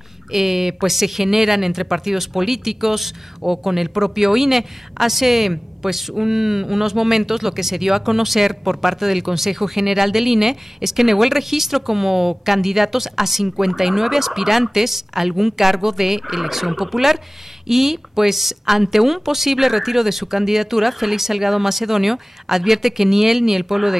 eh, pues se generan entre partidos políticos o con el propio INE. Hace pues unos momentos lo que se dio a conocer por parte del Consejo General del INE es que negó el registro como candidatos a 59 aspirantes a algún cargo de elección popular y pues ante un posible retiro de su candidatura, Félix Salgado Macedonio advierte que ni él ni el pueblo de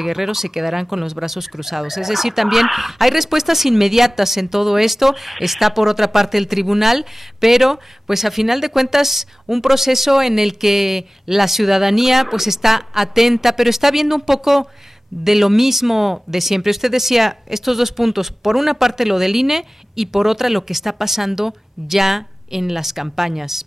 Guerrero se quedarán con los brazos cruzados. Es decir, también hay respuestas inmediatas en todo esto, está por otra parte el tribunal, pero pues a final de cuentas un proceso en el que la ciudadanía pues está atenta, pero está viendo un poco de lo mismo de siempre. Usted decía estos dos puntos, por una parte lo del INE y por otra lo que está pasando ya en las campañas,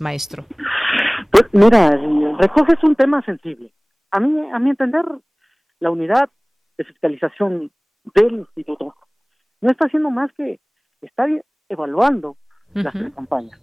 maestro? Pues mira, recoges un tema sensible. A mí, a mi entender, la unidad de fiscalización del instituto no está haciendo más que estar evaluando las tres campañas.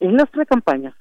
En las tres campañas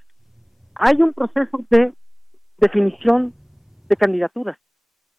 hay un proceso de definición de candidaturas.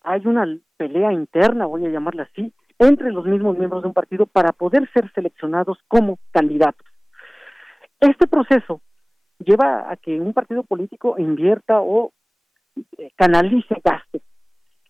Hay una pelea interna, voy a llamarla así, entre los mismos miembros de un partido para poder ser seleccionados como candidatos. Este proceso lleva a que un partido político invierta o eh, canalice gasto.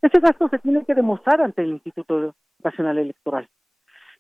Ese gasto se tiene que demostrar ante el Instituto Nacional Electoral.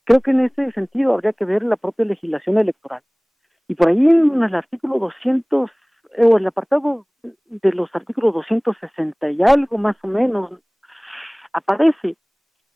Creo que en ese sentido habría que ver la propia legislación electoral. Y por ahí en el artículo 200, eh, o el apartado de los artículos 260 y algo más o menos, aparece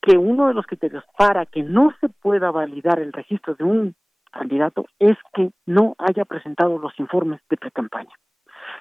que uno de los criterios para que no se pueda validar el registro de un candidato es que no haya presentado los informes de pre-campaña.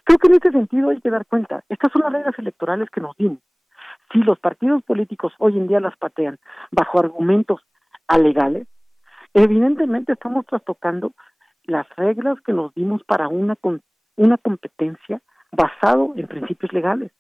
Creo que en este sentido hay que dar cuenta, estas son las reglas electorales que nos dimos. Si los partidos políticos hoy en día las patean bajo argumentos alegales, evidentemente estamos trastocando las reglas que nos dimos para una, una competencia basado en principios legales.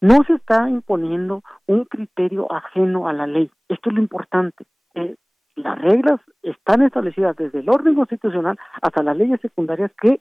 No se está imponiendo un criterio ajeno a la ley. Esto es lo importante. Eh, las reglas están establecidas desde el orden constitucional hasta las leyes secundarias que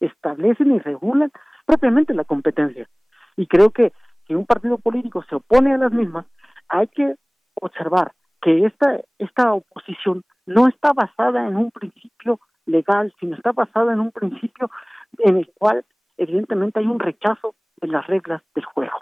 establecen y regulan propiamente la competencia. Y creo que si un partido político se opone a las mismas, hay que observar que esta, esta oposición no está basada en un principio legal, sino está basada en un principio en el cual evidentemente hay un rechazo de las reglas del juego.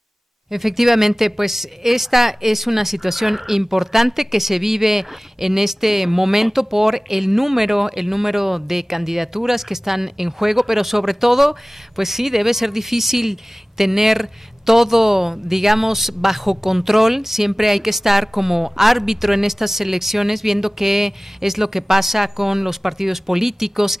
Efectivamente, pues esta es una situación importante que se vive en este momento por el número, el número de candidaturas que están en juego, pero sobre todo, pues sí, debe ser difícil tener todo, digamos, bajo control. Siempre hay que estar como árbitro en estas elecciones, viendo qué es lo que pasa con los partidos políticos.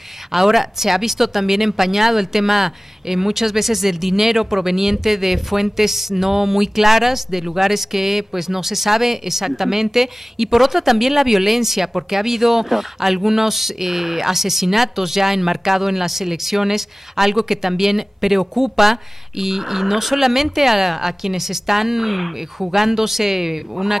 Ahora se ha visto también empañado el tema eh, muchas veces del dinero proveniente de fuentes no muy claras, de lugares que pues no se sabe exactamente. Y por otra también la violencia, porque ha habido algunos eh, asesinatos ya enmarcado en las elecciones, algo que también preocupa y, y no solamente a, quienes están eh, jugándose una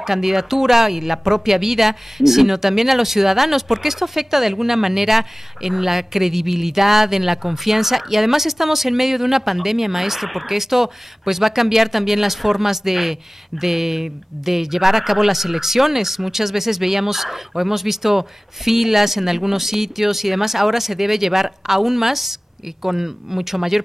candidatura y la propia vida, sino también a los ciudadanos, porque esto afecta de alguna manera en la credibilidad, en la confianza. Y además estamos en medio de una pandemia, maestro, porque esto pues va a cambiar también las formas de, de, de llevar a cabo las elecciones. Muchas veces veíamos o hemos visto filas en algunos sitios y demás, ahora se debe llevar aún más con mucho mayor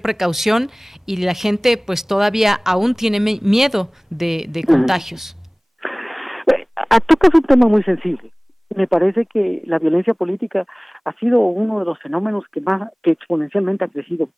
precaución y la gente pues todavía aún tiene miedo de, contagios. Eh, tocas un tema muy sensible. Me parece que la violencia política ha sido uno de los fenómenos que más que exponencialmente ha crecido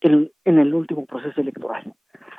en, en el último proceso electoral.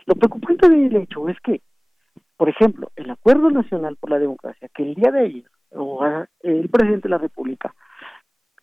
Lo preocupante del hecho es que, por ejemplo, el Acuerdo Nacional por la Democracia, que el día de ayer el presidente de la República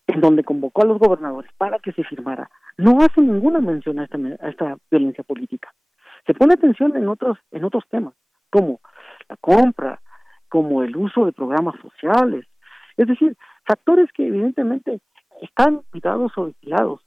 en donde convocó a los gobernadores para que se firmara, no hace ninguna mención a esta, a esta violencia política. Se pone atención en otros, en otros temas, como la compra, como el uso de programas sociales, es decir, factores que evidentemente están cuidados o vigilados.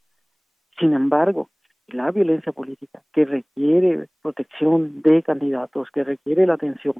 Sin embargo, la violencia política que requiere protección de candidatos, que requiere la atención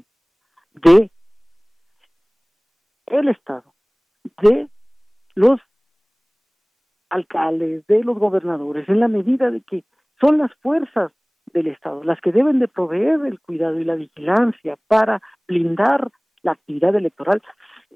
de el Estado, de los alcaldes, de los gobernadores, en la medida de que son las fuerzas del Estado las que deben de proveer el cuidado y la vigilancia para blindar la actividad electoral,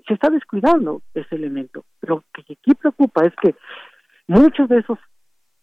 se está descuidando ese elemento. Lo que aquí preocupa es que muchos de esos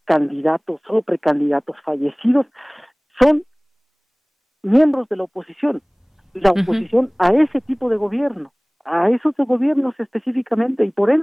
candidatos o precandidatos fallecidos son miembros de la oposición, la oposición a ese tipo de gobierno, a esos gobiernos específicamente, y por él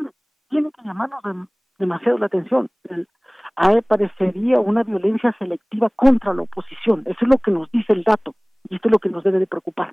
tiene que llamarnos demasiado la atención. A parecería una violencia selectiva contra la oposición. Eso es lo que nos dice el dato y esto es lo que nos debe de preocupar.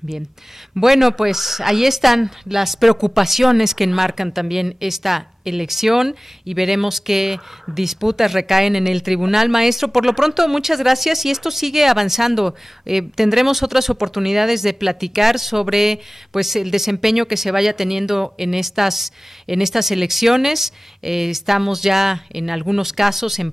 Bien. Bueno, pues ahí están las preocupaciones que enmarcan también esta elección y veremos qué disputas recaen en el tribunal maestro. Por lo pronto, muchas gracias y esto sigue avanzando. Eh, tendremos otras oportunidades de platicar sobre pues el desempeño que se vaya teniendo en estas en estas elecciones. Eh, estamos ya en algunos casos en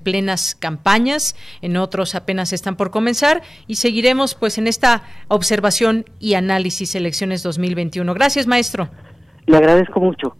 plenas campañas, en otros apenas están por comenzar y seguiremos pues en esta observación y análisis elecciones 2021. Gracias, maestro. Le agradezco mucho.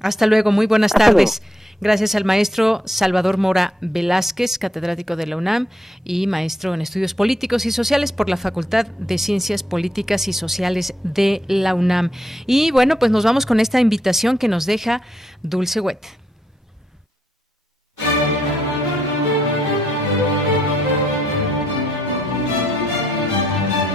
Hasta luego, muy buenas tardes. Gracias al maestro Salvador Mora Velázquez, catedrático de la UNAM y maestro en estudios políticos y sociales por la Facultad de Ciencias Políticas y Sociales de la UNAM. Y bueno, pues nos vamos con esta invitación que nos deja Dulce Wet.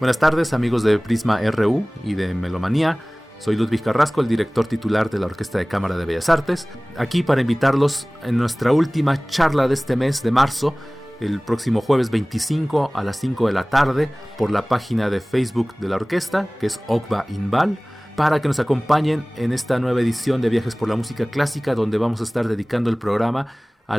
Buenas tardes amigos de Prisma RU y de Melomanía. Soy Ludwig Carrasco, el director titular de la Orquesta de Cámara de Bellas Artes, aquí para invitarlos en nuestra última charla de este mes de marzo, el próximo jueves 25 a las 5 de la tarde, por la página de Facebook de la orquesta, que es Okba Inval, para que nos acompañen en esta nueva edición de Viajes por la Música Clásica, donde vamos a estar dedicando el programa a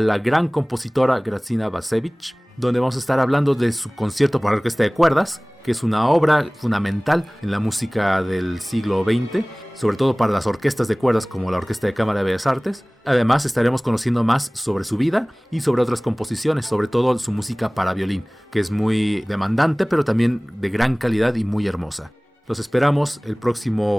la gran compositora Grazina Basevich, donde vamos a estar hablando de su concierto para orquesta de cuerdas, que es una obra fundamental en la música del siglo XX, sobre todo para las orquestas de cuerdas como la Orquesta de Cámara de Bellas Artes. Además, estaremos conociendo más sobre su vida y sobre otras composiciones, sobre todo su música para violín, que es muy demandante, pero también de gran calidad y muy hermosa. Los esperamos el próximo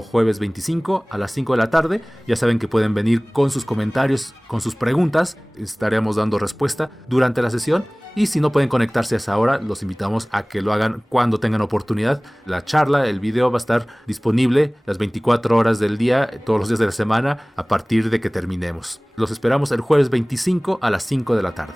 jueves 25 a las 5 de la tarde. Ya saben que pueden venir con sus comentarios, con sus preguntas. Estaremos dando respuesta durante la sesión. Y si no pueden conectarse a esa hora, los invitamos a que lo hagan cuando tengan oportunidad. La charla, el video va a estar disponible las 24 horas del día, todos los días de la semana, a partir de que terminemos. Los esperamos el jueves 25 a las 5 de la tarde.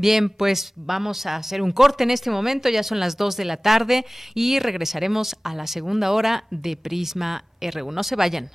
Bien, pues vamos a hacer un corte en este momento, ya son las 2 de la tarde y regresaremos a la segunda hora de Prisma RU. No se vayan.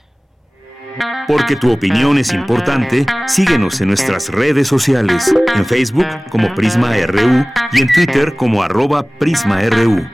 Porque tu opinión es importante, síguenos en nuestras redes sociales, en Facebook como Prisma RU y en Twitter como arroba PrismaRU.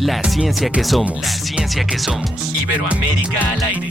La ciencia que somos. La ciencia que somos. Iberoamérica al aire.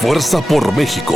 Fuerza por México.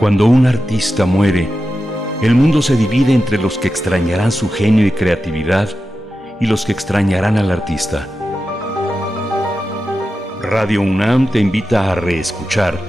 Cuando un artista muere, el mundo se divide entre los que extrañarán su genio y creatividad y los que extrañarán al artista. Radio UNAM te invita a reescuchar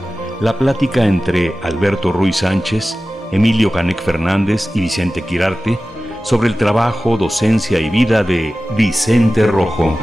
la plática entre Alberto Ruiz Sánchez, Emilio Canec Fernández y Vicente Quirarte sobre el trabajo, docencia y vida de Vicente Rojo.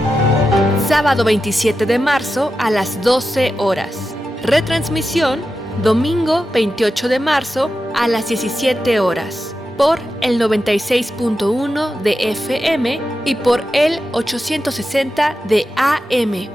Sábado 27 de marzo a las 12 horas. Retransmisión domingo 28 de marzo a las 17 horas por el 96.1 de FM y por el 860 de AM.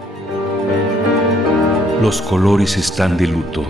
Los colores están de luto.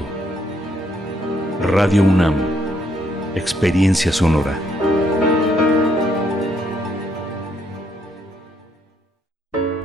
Radio UNAM. Experiencia sonora.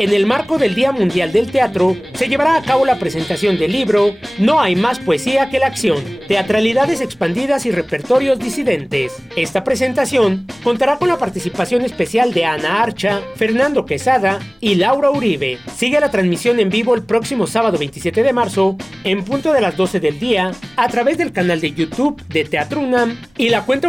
En el marco del Día Mundial del Teatro, se llevará a cabo la presentación del libro No hay más poesía que la acción, teatralidades expandidas y repertorios disidentes. Esta presentación contará con la participación especial de Ana Archa, Fernando Quesada y Laura Uribe. Sigue la transmisión en vivo el próximo sábado 27 de marzo, en punto de las 12 del día, a través del canal de YouTube de Teatro UNAM y la cuenta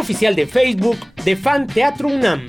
oficial de Facebook de Fan Teatro UNAM.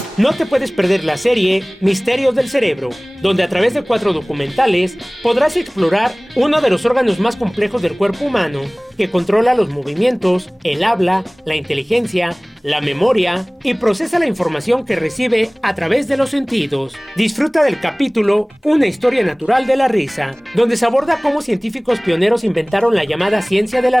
No te puedes perder la serie Misterios del Cerebro, donde a través de cuatro documentales podrás explorar uno de los órganos más complejos del cuerpo humano, que controla los movimientos, el habla, la inteligencia, la memoria y procesa la información que recibe a través de los sentidos. Disfruta del capítulo Una historia natural de la risa, donde se aborda cómo científicos pioneros inventaron la llamada ciencia de la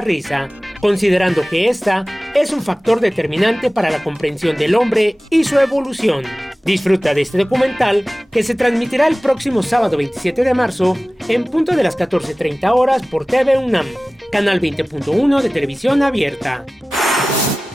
risa, considerando que esta es un factor determinante para la comprensión del hombre y su evolución. Disfruta de este documental que se transmitirá el próximo sábado 27 de marzo en punto de las 14.30 horas por TV UNAM, canal 20.1 de televisión abierta.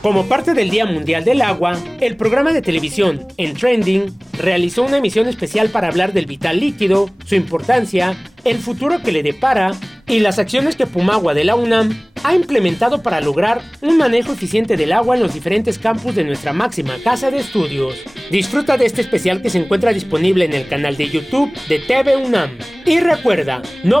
Como parte del Día Mundial del Agua, el programa de televisión En Trending realizó una emisión especial para hablar del vital líquido, su importancia, el futuro que le depara y las acciones que Pumagua de la UNAM ha implementado para lograr un manejo eficiente del agua en los diferentes campus de nuestra máxima casa de estudios. Disfruta de este especial que se encuentra disponible en el canal de YouTube de TV UNAM. Y recuerda, no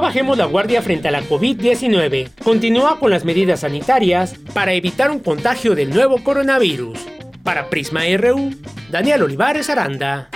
bajemos la guardia frente a la COVID-19. Continúa con las medidas sanitarias para evitar un contagio del nuevo coronavirus. Para Prisma RU, Daniel Olivares Aranda.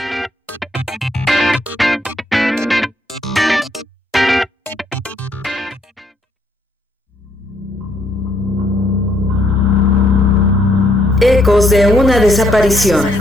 Ecos de una desaparición. Algo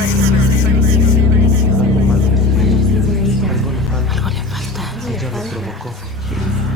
le falta. Ella lo provocó.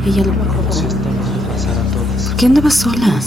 Ella lo provocó. ¿Por qué andaba sola?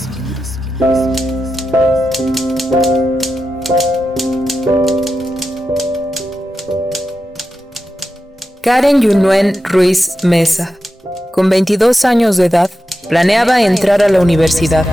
Karen Yunuen Ruiz Mesa, con 22 años de edad, planeaba entrar a la universidad.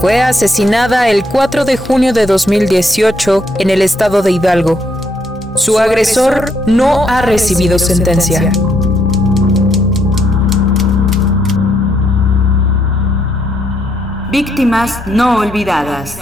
Fue asesinada el 4 de junio de 2018 en el estado de Hidalgo. Su agresor no ha recibido sentencia. Víctimas no olvidadas.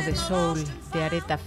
De soul de Aretha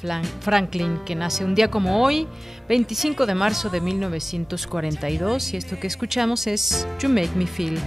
Franklin, que nace un día como hoy, 25 de marzo de 1942, y esto que escuchamos es You Make Me Feel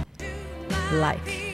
Like.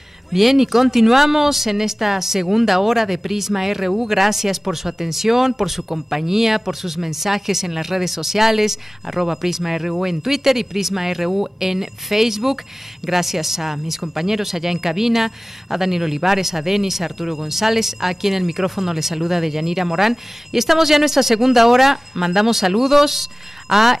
Bien, y continuamos en esta segunda hora de Prisma RU. Gracias por su atención, por su compañía, por sus mensajes en las redes sociales, arroba Prisma RU en Twitter y Prisma RU en Facebook. Gracias a mis compañeros allá en cabina, a Daniel Olivares, a Denis, a Arturo González, a quien el micrófono le saluda de Yanira Morán. Y estamos ya en nuestra segunda hora. Mandamos saludos a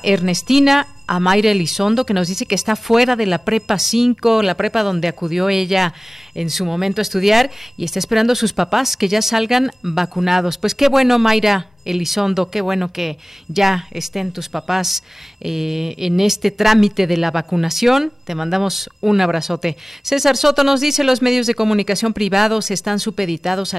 Ernestina, a Mayra Elizondo, que nos dice que está fuera de la prepa 5, la prepa donde acudió ella en su momento a estudiar, y está esperando a sus papás que ya salgan vacunados. Pues qué bueno, Mayra, Elizondo, qué bueno que ya estén tus papás eh, en este trámite de la vacunación. Te mandamos un abrazote. César Soto nos dice los medios de comunicación privados están supeditados a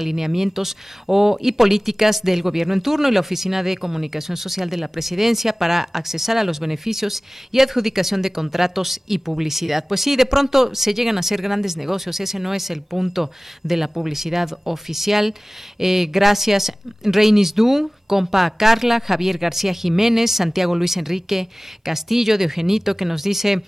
alineamientos o, y políticas del gobierno en turno y la Oficina de Comunicación Social de la Presidencia para accesar a los beneficios y adjudicación de contratos y publicidad. Pues sí, de pronto se llegan a hacer grandes negocios. Ese no es el punto de la publicidad oficial. Eh, gracias, Reinis Du, compa Carla, Javier García Jiménez, Santiago Luis Enrique Castillo, de Eugenito, que nos dice,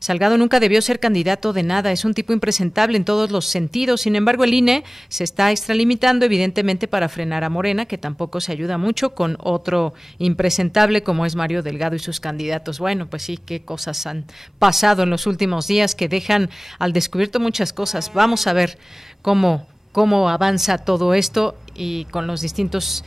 Salgado nunca debió ser candidato de nada, es un tipo impresentable en todos los sentidos, sin embargo el INE se está extralimitando evidentemente para frenar a Morena, que tampoco se ayuda mucho con otro impresentable como es Mario Delgado y sus candidatos. Bueno, pues sí, qué cosas han pasado en los últimos días que dejan al descubierto muchas cosas. Vamos a ver cómo cómo avanza todo esto y con los distintos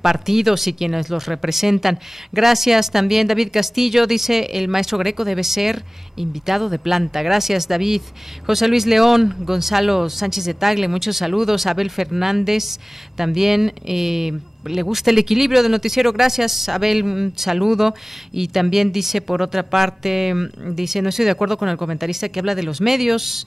partidos y quienes los representan. Gracias también David Castillo, dice el maestro Greco debe ser invitado de planta. Gracias David. José Luis León, Gonzalo Sánchez de Tagle, muchos saludos. Abel Fernández también. Eh, le gusta el equilibrio del noticiero. Gracias, Abel, un saludo. Y también dice, por otra parte, dice, no estoy de acuerdo con el comentarista que habla de los medios,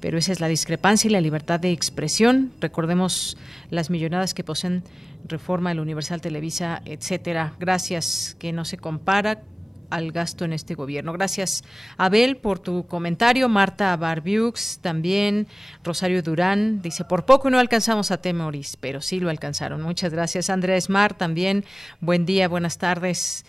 pero esa es la discrepancia y la libertad de expresión. Recordemos las millonadas que poseen Reforma, el Universal Televisa, etcétera. Gracias, que no se compara al gasto en este gobierno. Gracias, Abel, por tu comentario. Marta Barbiux también. Rosario Durán dice, por poco no alcanzamos a Temoris, pero sí lo alcanzaron. Muchas gracias. Andrea Esmar también. Buen día, buenas tardes.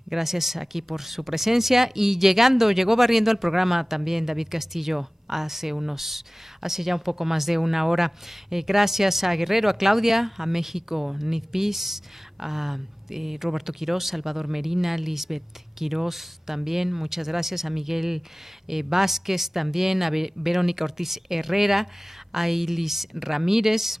Gracias aquí por su presencia. Y llegando, llegó barriendo al programa también David Castillo hace unos, hace ya un poco más de una hora. Eh, gracias a Guerrero, a Claudia, a México Nidpis, a eh, Roberto Quirós, Salvador Merina, Lisbeth Quirós también, muchas gracias, a Miguel eh, Vázquez también, a Verónica Ortiz Herrera, a Ilis Ramírez,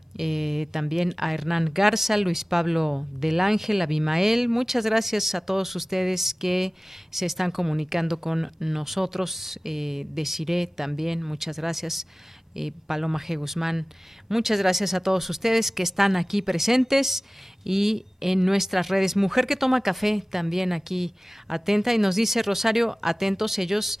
eh, también a Hernán Garza, Luis Pablo del Ángel, Abimael. Muchas gracias a todos ustedes que se están comunicando con nosotros. Eh, Desiré también, muchas gracias. Eh, Paloma G. Guzmán. Muchas gracias a todos ustedes que están aquí presentes y en nuestras redes. Mujer que toma café también aquí atenta y nos dice Rosario, atentos ellos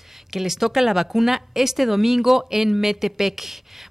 que les toca la vacuna este domingo en Metepec.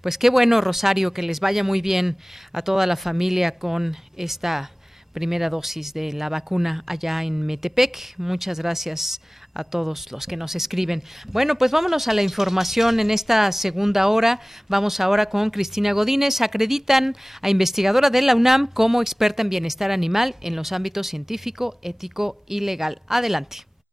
Pues qué bueno Rosario, que les vaya muy bien a toda la familia con esta primera dosis de la vacuna allá en Metepec. Muchas gracias a todos los que nos escriben. Bueno, pues vámonos a la información en esta segunda hora. Vamos ahora con Cristina Godínez. Acreditan a investigadora de la UNAM como experta en bienestar animal en los ámbitos científico, ético y legal. Adelante.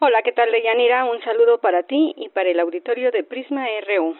Hola, ¿qué tal, Deyanira? Un saludo para ti y para el auditorio de Prisma RU.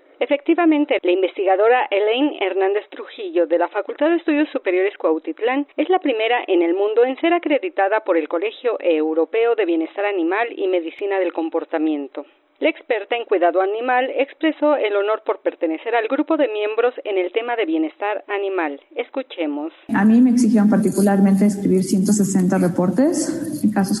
Efectivamente, la investigadora Elaine Hernández Trujillo de la Facultad de Estudios Superiores Cuautitlán es la primera en el mundo en ser acreditada por el Colegio Europeo de Bienestar Animal y Medicina del Comportamiento. La experta en cuidado animal expresó el honor por pertenecer al grupo de miembros en el tema de bienestar animal. Escuchemos. A mí me exigieron particularmente escribir 160 reportes en casos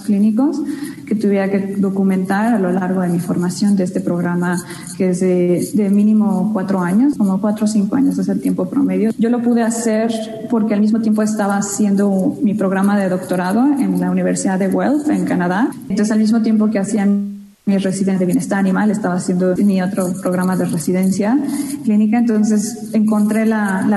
clínicos que tuviera que documentar a lo largo de mi formación de este programa que es de, mínimo cuatro años, como cuatro o cinco años es el tiempo promedio. Yo lo pude hacer porque al mismo tiempo estaba haciendo mi programa de doctorado en la Universidad de Guelph en Canadá. Entonces al mismo tiempo que hacían mi residente de bienestar animal, estaba haciendo mi otro programa de residencia clínica, entonces encontré la, la,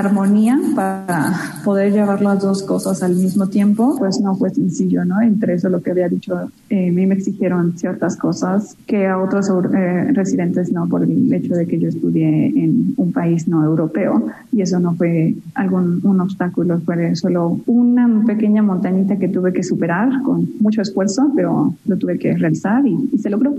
armonía para poder llevar las dos cosas al mismo tiempo, pues no fue sencillo, ¿no? Entre eso lo que había dicho, eh, a mí me exigieron ciertas cosas que a otros eh, residentes no, por el hecho de que yo estudié en un país no europeo, y eso no fue algún un obstáculo, fue solo una pequeña montañita que tuve que superar con mucho esfuerzo, pero lo tuve que realizar y, y se logró.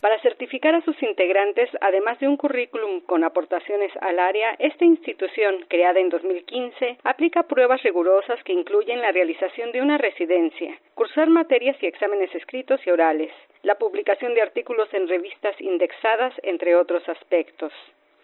Para certificar a sus integrantes, además de un currículum con aportaciones al área, esta institución, creada en 2015, aplica pruebas rigurosas que incluyen la realización de una residencia, cursar materias y exámenes escritos y orales, la publicación de artículos en revistas indexadas, entre otros aspectos.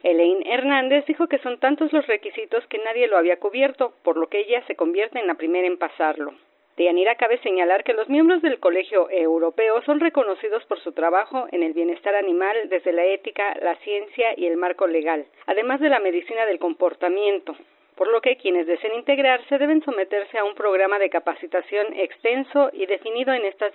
Elaine Hernández dijo que son tantos los requisitos que nadie lo había cubierto, por lo que ella se convierte en la primera en pasarlo. De Yanira cabe señalar que los miembros del Colegio Europeo son reconocidos por su trabajo en el bienestar animal desde la ética, la ciencia y el marco legal, además de la medicina del comportamiento, por lo que quienes deseen integrarse deben someterse a un programa de capacitación extenso y definido en estas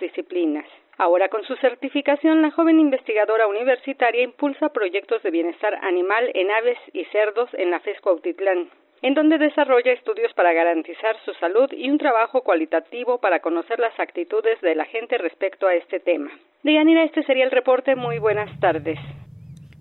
disciplinas. Ahora, con su certificación, la joven investigadora universitaria impulsa proyectos de bienestar animal en aves y cerdos en la FES Cuautitlán, en donde desarrolla estudios para garantizar su salud y un trabajo cualitativo para conocer las actitudes de la gente respecto a este tema. Deyanira, este sería el reporte. Muy buenas tardes.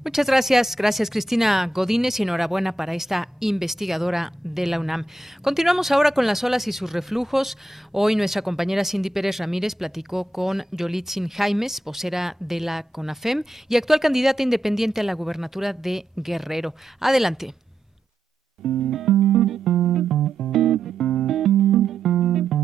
Muchas gracias, gracias Cristina Godínez y enhorabuena para esta investigadora de la UNAM. Continuamos ahora con las olas y sus reflujos. Hoy nuestra compañera Cindy Pérez Ramírez platicó con Yolitzin Jaimes, vocera de la CONAFEM y actual candidata independiente a la gubernatura de Guerrero. Adelante.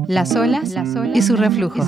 Las olas, y sus reflujos.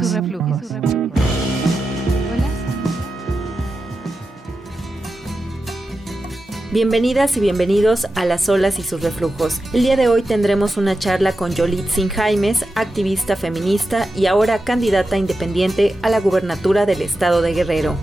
Bienvenidas y bienvenidos a Las olas y sus reflujos. El día de hoy tendremos una charla con Yolitzin Jaimes, activista feminista y ahora candidata independiente a la gubernatura del estado de Guerrero.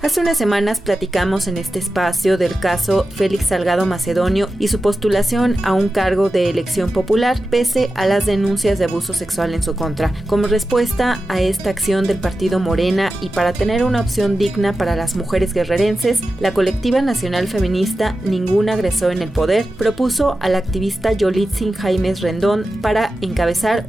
Hace unas semanas platicamos en este espacio del caso Félix Salgado Macedonio y su postulación a un cargo de elección popular pese a las denuncias de abuso sexual en su contra. Como respuesta a esta acción del partido Morena y para tener una opción digna para las mujeres guerrerenses, la colectiva nacional feminista Ningún Agresor en el Poder propuso al activista Yolitzin Jaimes Rendón para encabezar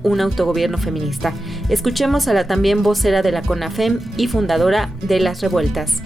un autogobierno feminista. Escuchemos a la también vocera de la CONAFEM y fundadora de Las Revueltas.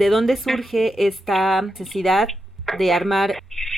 ¿De dónde surge esta necesidad de armar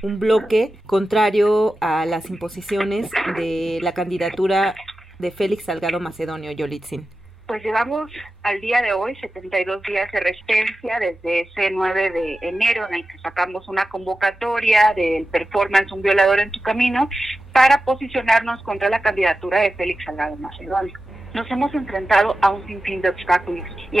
un bloque contrario a las imposiciones de la candidatura de Félix Salgado Macedonio Yolitzin? Pues llevamos al día de hoy 72 días de resistencia desde ese 9 de enero en el que sacamos una convocatoria del performance Un violador en tu camino para posicionarnos contra la candidatura de Félix Salgado Macedonio. Nos hemos enfrentado a un sinfín de obstáculos y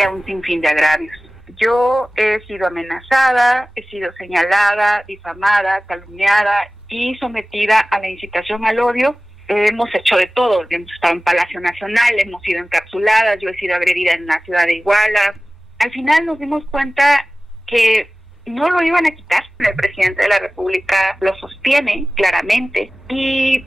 a un sinfín de agravios yo he sido amenazada, he sido señalada, difamada, calumniada y sometida a la incitación al odio. hemos hecho de todo, hemos estado en Palacio Nacional, hemos sido encapsuladas, yo he sido agredida en la ciudad de Iguala. Al final nos dimos cuenta que no lo iban a quitar. El presidente de la República lo sostiene claramente y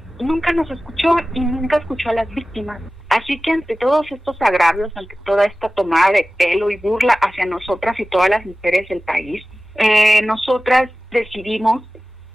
nunca nos escuchó y nunca escuchó a las víctimas. Así que ante todos estos agravios, ante toda esta tomada de pelo y burla hacia nosotras y todas las mujeres del país, eh, nosotras decidimos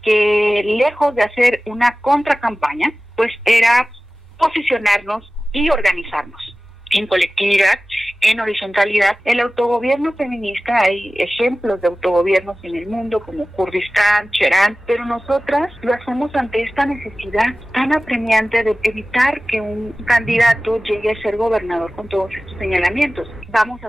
que lejos de hacer una contracampaña, pues era posicionarnos y organizarnos en colectividad, en horizontalidad. El autogobierno feminista, hay ejemplos de autogobiernos en el mundo como Kurdistán, Cherán, pero nosotras lo hacemos ante esta necesidad tan apremiante de evitar que un candidato llegue a ser gobernador con todos estos señalamientos. Vamos a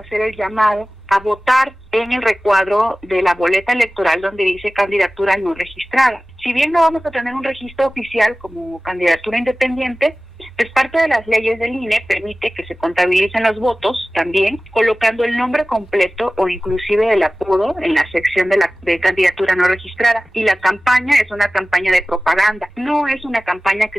hacer el llamado a votar en el recuadro de la boleta electoral donde dice candidatura no registrada. Si bien no vamos a tener un registro oficial como candidatura independiente, pues parte de las leyes del INE permite que se contabilicen los votos también colocando el nombre completo o inclusive el apodo en la sección de la de candidatura no registrada. Y la campaña es una campaña de propaganda, no es una campaña que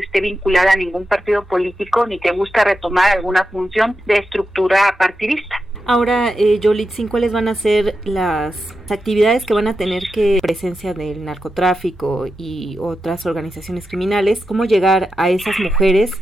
esté vinculada a ningún partido político ni que busca retomar alguna función de estructura partidista. Ahora, eh, ¿cuáles van a ser las actividades que van a tener que presencia del narcotráfico y otras organizaciones criminales? ¿Cómo llegar a esas mujeres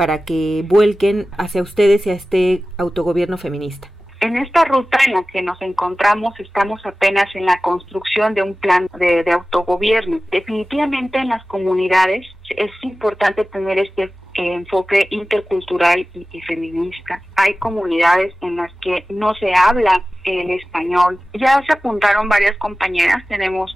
para que vuelquen hacia ustedes y a este autogobierno feminista? En esta ruta en la que nos encontramos estamos apenas en la construcción de un plan de, de autogobierno. Definitivamente en las comunidades es importante tener este enfoque intercultural y, feminista. Hay comunidades en las que no se habla el español. Ya se apuntaron varias compañeras, tenemos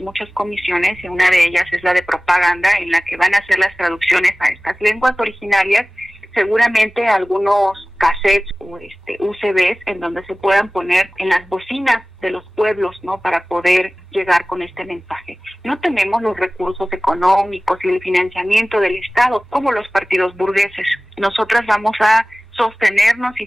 muchas comisiones y una de ellas es la de propaganda en la que van a hacer las traducciones a estas lenguas originarias. Seguramente algunos cassettes o este, UCBs en donde se puedan poner en las bocinas de los pueblos, ¿no? Para poder llegar con este mensaje. No tenemos los recursos económicos y el financiamiento del Estado como los partidos burgueses. Nosotras vamos a sostenernos y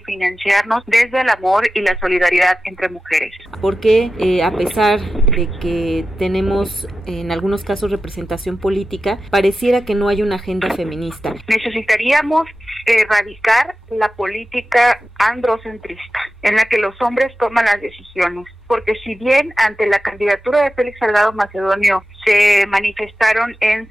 financiarnos desde el amor y la solidaridad entre mujeres. Porque eh, a pesar de que tenemos en algunos casos representación política, pareciera que no hay una agenda feminista. Necesitaríamos erradicar la política androcentrista, en la que los hombres toman las decisiones. Porque si bien ante la candidatura de Félix Salgado Macedonio se manifestaron en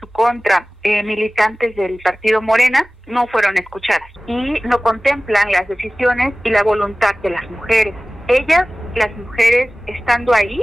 su contra eh, militantes del partido Morena, no fueron escuchadas y no contemplan las decisiones y la voluntad de las mujeres. Ellas, las mujeres, estando ahí,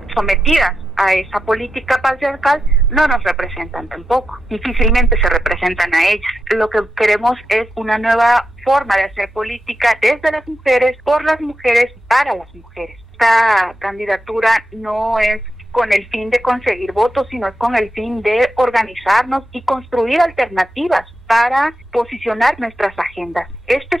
sometidas a esa política patriarcal, no nos representan tampoco. Difícilmente se representan a ellas. Lo que queremos es una nueva forma de hacer política desde las mujeres, por las mujeres, para las mujeres. Esta candidatura no es con el fin de conseguir votos, sino es con el fin de organizarnos y construir alternativas para posicionar nuestras agendas. Este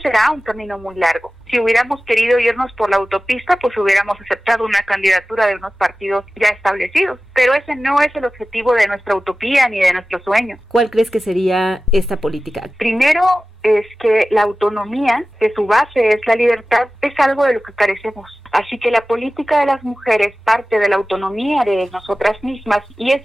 será un camino muy largo. Si hubiéramos querido irnos por la autopista, pues hubiéramos aceptado una candidatura de unos partidos ya establecidos. Pero ese no es el objetivo de nuestra utopía ni de nuestro sueño. ¿Cuál crees que sería esta política? Primero es que la autonomía, que su base es la libertad, es algo de lo que carecemos. Así que la política de las mujeres parte de la autonomía de nosotras mismas y es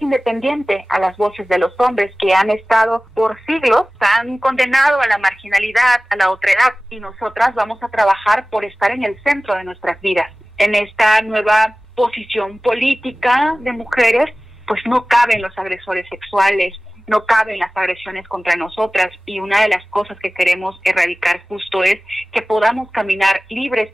independiente a las voces de los hombres que han estado por siglos, han condenado a la marginalidad, a la otredad y nosotras vamos a trabajar por estar en el centro de nuestras vidas. En esta nueva posición política de mujeres, pues no caben los agresores sexuales, no caben las agresiones contra nosotras y una de las cosas que queremos erradicar justo es que podamos caminar libres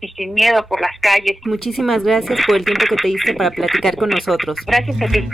y sin miedo por las calles. Muchísimas gracias por el tiempo que te diste para platicar con nosotros. Gracias a ti.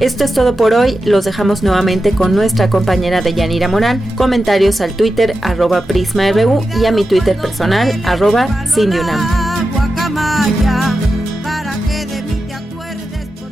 Esto es todo por hoy. Los dejamos nuevamente con nuestra compañera de Yanira Morán. Comentarios al Twitter arroba PrismaRU y a mi Twitter personal arroba Cindyunam. Por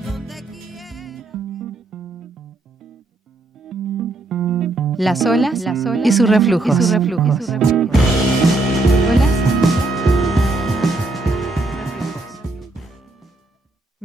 donde Las olas, y sus reflujos. Y sus reflujos.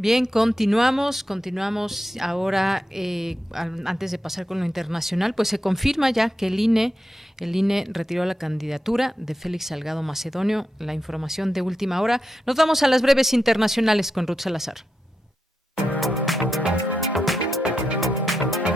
Bien, continuamos, continuamos ahora, eh, antes de pasar con lo internacional, pues se confirma ya que el INE, el INE retiró la candidatura de Félix Salgado Macedonio, la información de última hora. Nos vamos a las breves internacionales con Ruth Salazar.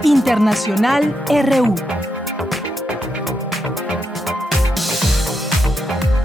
Internacional RU.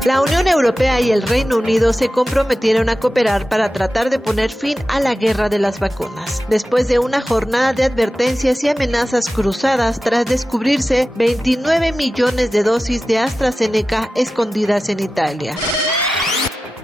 La Unión Europea y el Reino Unido se comprometieron a cooperar para tratar de poner fin a la guerra de las vacunas, después de una jornada de advertencias y amenazas cruzadas tras descubrirse 29 millones de dosis de AstraZeneca escondidas en Italia.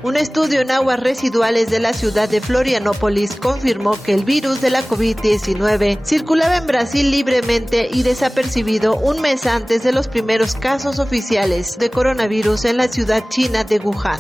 Un estudio en aguas residuales de la ciudad de Florianópolis confirmó que el virus de la COVID-19 circulaba en Brasil libremente y desapercibido un mes antes de los primeros casos oficiales de coronavirus en la ciudad china de Wuhan.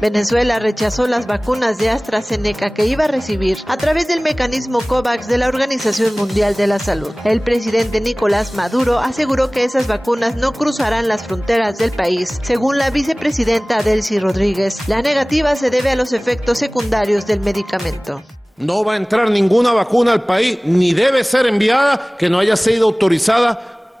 Venezuela rechazó las vacunas de AstraZeneca que iba a recibir a través del mecanismo COVAX de la Organización Mundial de la Salud. El presidente Nicolás Maduro aseguró que esas vacunas no cruzarán las fronteras del país. Según la vicepresidenta Delcy Rodríguez, la negativa se debe a los efectos secundarios del medicamento. No va a entrar ninguna vacuna al país, ni debe ser enviada que no haya sido autorizada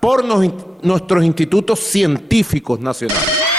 por nuestros institutos científicos nacionales.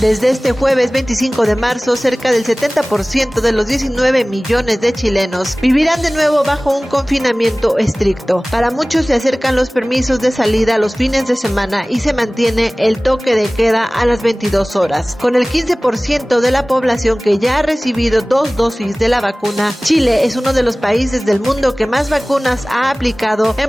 Desde este jueves 25 de marzo, cerca del 70% de los 19 millones de chilenos vivirán de nuevo bajo un confinamiento estricto. Para muchos se acercan los permisos de salida los fines de semana y se mantiene el toque de queda a las 22 horas. Con el 15% de la población que ya ha recibido dos dosis de la vacuna, Chile es uno de los países del mundo que más vacunas ha aplicado en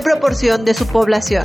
proporción de su población.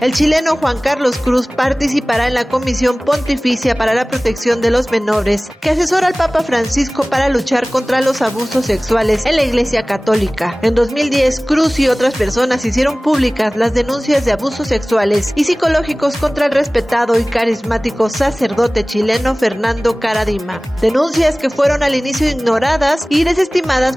El chileno Juan Carlos Cruz participará en la Comisión Pontificia para la Protección de los Menores, que asesora al Papa Francisco para luchar contra los abusos sexuales en la Iglesia Católica. En 2010, Cruz y otras personas hicieron públicas las denuncias de abusos sexuales y psicológicos contra el respetado y carismático sacerdote chileno Fernando Caradima. Denuncias que fueron al inicio ignoradas y desestimadas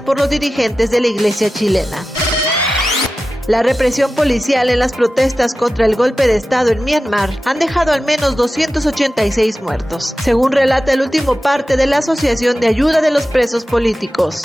por los dirigentes de la Iglesia chilena. La represión policial en las protestas contra el golpe de Estado en Myanmar han dejado al menos 286 muertos, según relata el último parte de la Asociación de Ayuda de los Presos Políticos.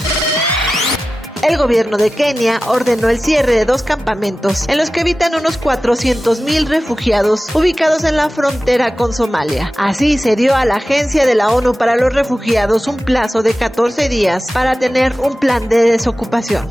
El gobierno de Kenia ordenó el cierre de dos campamentos en los que habitan unos 400.000 refugiados ubicados en la frontera con Somalia. Así se dio a la Agencia de la ONU para los Refugiados un plazo de 14 días para tener un plan de desocupación.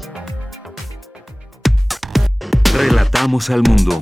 Relatamos al mundo.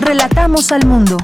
Relatamos al mundo.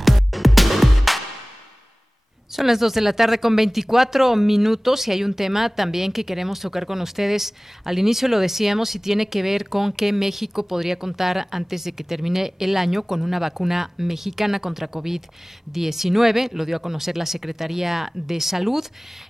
Son las 2 de la tarde con 24 minutos y hay un tema también que queremos tocar con ustedes. Al inicio lo decíamos y tiene que ver con que México podría contar antes de que termine el año con una vacuna mexicana contra COVID-19. Lo dio a conocer la Secretaría de Salud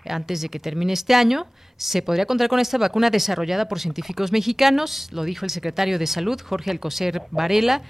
antes de que termine este año. Se podría contar con esta vacuna desarrollada por científicos mexicanos, lo dijo el secretario de Salud, Jorge Alcocer Varela,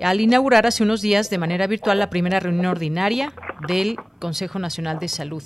al inaugurar hace unos días de manera virtual la primera reunión ordinaria del Consejo Nacional de Salud.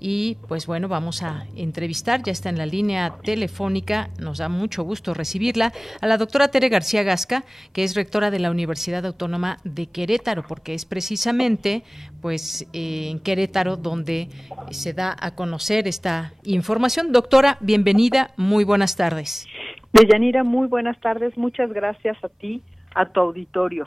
Y pues bueno, vamos a entrevistar, ya está en la línea telefónica, nos da mucho gusto recibirla, a la doctora Tere García Gasca, que es rectora de la Universidad Autónoma de Querétaro, porque es precisamente pues eh, en Querétaro donde se da a conocer esta información. Doctora, bienvenida, muy buenas tardes. Deyanira, muy buenas tardes, muchas gracias a ti, a tu auditorio,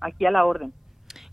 aquí a la orden.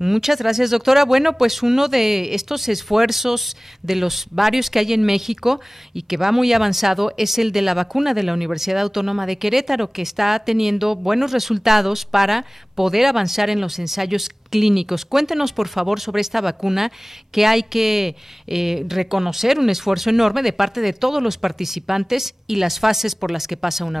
Muchas gracias, doctora. Bueno, pues uno de estos esfuerzos de los varios que hay en México y que va muy avanzado es el de la vacuna de la Universidad Autónoma de Querétaro, que está teniendo buenos resultados para poder avanzar en los ensayos clínicos. Cuéntenos, por favor, sobre esta vacuna que hay que eh, reconocer un esfuerzo enorme de parte de todos los participantes y las fases por las que pasa una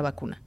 vacuna.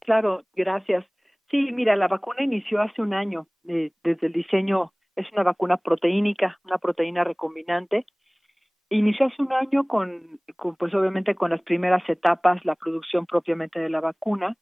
Claro, gracias. Sí, mira, la vacuna inició hace un año eh, desde el diseño, es una vacuna proteínica, una proteína recombinante. Inició hace un año con, con, pues obviamente con las primeras etapas, la producción propiamente de la vacuna,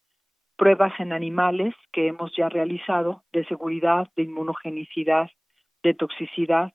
pruebas en animales que hemos ya realizado de seguridad, de inmunogenicidad, de toxicidad.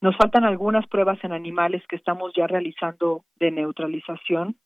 Nos faltan algunas pruebas en animales que estamos ya realizando de neutralización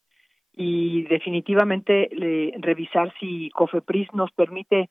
y definitivamente le, revisar si COFEPRIS nos permite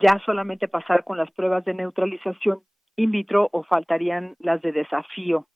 ya solamente pasar con las pruebas de neutralización in vitro o faltarían las de desafío,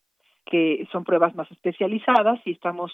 que son pruebas más especializadas y estamos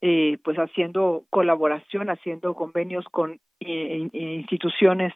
eh, pues haciendo colaboración, haciendo convenios con eh, instituciones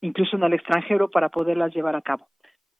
incluso en el extranjero para poderlas llevar a cabo.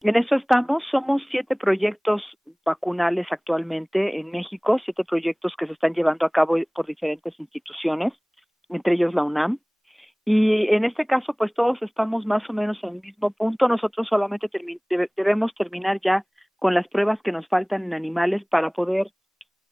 En eso estamos, somos siete proyectos vacunales actualmente en México, siete proyectos que se están llevando a cabo por diferentes instituciones, entre ellos la UNAM. Y en este caso, pues todos estamos más o menos en el mismo punto. Nosotros solamente debemos terminar ya con las pruebas que nos faltan en animales para poder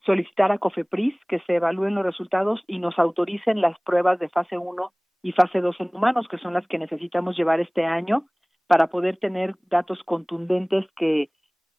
solicitar a COFEPRIS que se evalúen los resultados y nos autoricen las pruebas de fase 1 y fase 2 en humanos, que son las que necesitamos llevar este año para poder tener datos contundentes que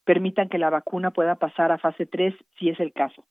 permitan que la vacuna pueda pasar a fase 3 si es el caso.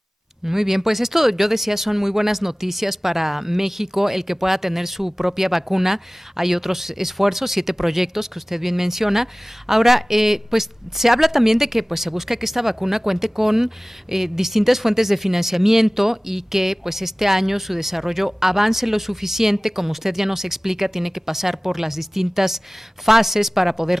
Muy bien, pues esto yo decía son muy buenas noticias para México, el que pueda tener su propia vacuna. Hay otros esfuerzos, siete proyectos que usted bien menciona. Ahora, eh, pues se habla también de que pues se busca que esta vacuna cuente con eh, distintas fuentes de financiamiento y que pues este año su desarrollo avance lo suficiente, como usted ya nos explica, tiene que pasar por las distintas fases para poder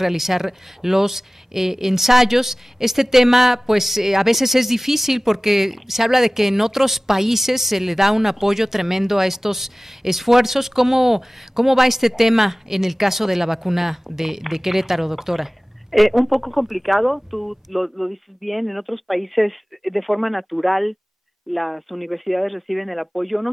realizar los eh, ensayos. Este tema, pues a veces es difícil porque se habla de que en otros países se le da un apoyo tremendo a estos esfuerzos. ¿Cómo, cómo va este tema en el caso de la vacuna de, Querétaro, doctora? Eh, un poco complicado, tú lo, dices bien, en otros países de forma natural las universidades reciben el apoyo no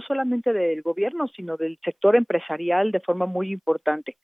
solamente del gobierno, sino del sector empresarial de forma muy importante.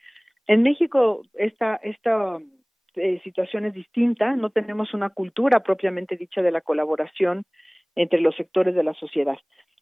En México esta, esta eh, situación es distinta, no tenemos una cultura propiamente dicha de la colaboración entre los sectores de la sociedad.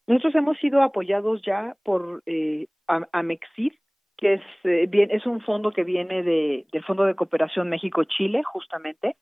Nosotros hemos sido apoyados ya por eh, Amexid, que es, eh, es un fondo que viene de, del Fondo de Cooperación México-Chile, justamente,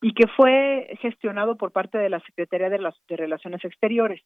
y que fue gestionado por parte de la Secretaría de, las, Relaciones Exteriores.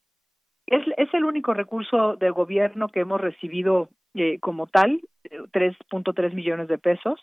Es, el único recurso del gobierno que hemos recibido eh, como tal, 3.3 millones de pesos.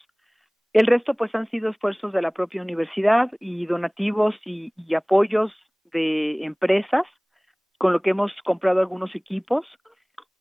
El resto, pues, han sido esfuerzos de la propia universidad y donativos y apoyos de empresas con lo que hemos comprado algunos equipos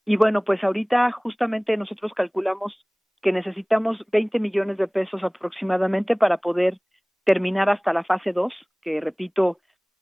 y bueno pues ahorita justamente nosotros calculamos que necesitamos 20 millones de pesos aproximadamente para poder terminar hasta la fase 2, que repito,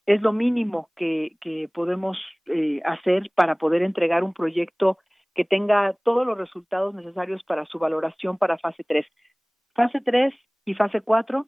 es lo mínimo que, que podemos eh, hacer para poder entregar un proyecto que tenga todos los resultados necesarios para su valoración para fase 3. Fase 3 y fase 4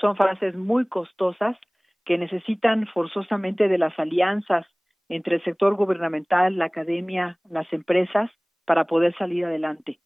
son fases muy costosas que necesitan forzosamente de las alianzas entre el sector gubernamental, la academia, las empresas para poder salir adelante.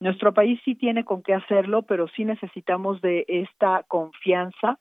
Nuestro país sí tiene con qué hacerlo, pero sí necesitamos de esta confianza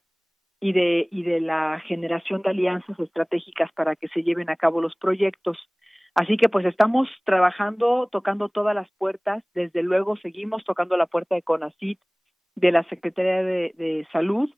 y de y de la generación de alianzas estratégicas para que se lleven a cabo los proyectos. Así que pues estamos trabajando, tocando todas las puertas, desde luego seguimos tocando la puerta de CONACIT, de la Secretaría de, de Salud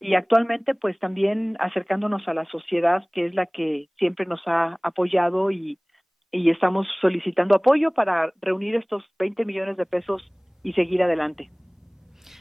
y actualmente pues también acercándonos a la sociedad que es la que siempre nos ha apoyado y, y estamos solicitando apoyo para reunir estos 20 millones de pesos y seguir adelante.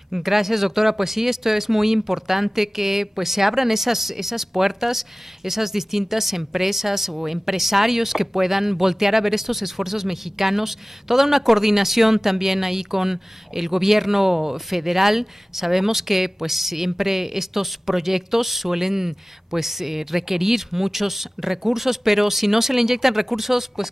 Gracias, doctora. Pues sí, esto es muy importante que pues se abran esas esas puertas, esas distintas empresas o empresarios que puedan voltear a ver estos esfuerzos mexicanos, toda una coordinación también ahí con el gobierno federal. Sabemos que pues siempre estos proyectos suelen pues eh, requerir muchos recursos, pero si no se le inyectan recursos, pues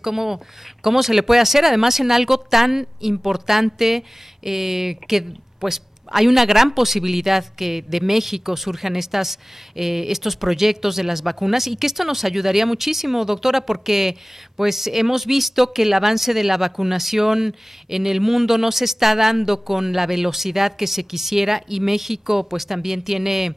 cómo cómo se le puede hacer además en algo tan importante eh, que pues hay una gran posibilidad que de México surjan estas, eh, estos proyectos de las vacunas y que esto nos ayudaría muchísimo, doctora, porque pues hemos visto que el avance de la vacunación en el mundo no se está dando con la velocidad que se quisiera y México pues también tiene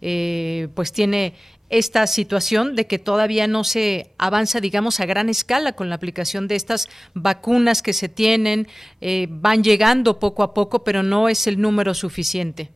eh, pues tiene esta situación de que todavía no se avanza, digamos, a gran escala con la aplicación de estas vacunas que se tienen, eh, van llegando poco a poco, pero no es el número suficiente.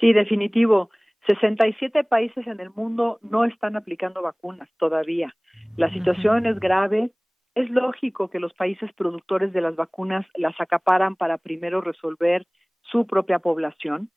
Sí, definitivo. 67 países en el mundo no están aplicando vacunas todavía. La situación es grave. Es lógico que los países productores de las vacunas las acaparan para primero resolver su propia población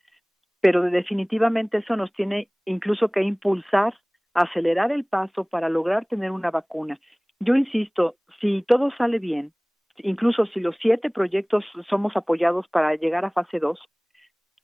pero definitivamente eso nos tiene incluso que impulsar, acelerar el paso para lograr tener una vacuna. Yo insisto, si todo sale bien, incluso si los siete proyectos somos apoyados para llegar a fase 2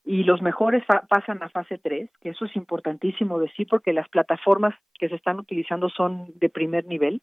y los mejores pasan a fase 3, que eso es importantísimo decir porque las plataformas que se están utilizando son de primer nivel,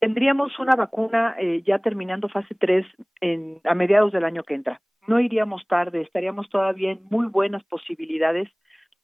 tendríamos una vacuna eh, ya terminando fase 3 en, a mediados del año que entra no iríamos tarde, estaríamos todavía en muy buenas posibilidades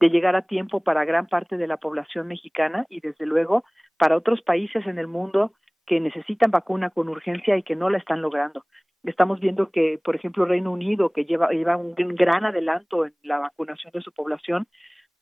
de llegar a tiempo para gran parte de la población mexicana y desde luego para otros países en el mundo que necesitan vacuna con urgencia y que no la están logrando. Estamos viendo que, por ejemplo, Reino Unido, que lleva, lleva un gran adelanto en la vacunación de su población,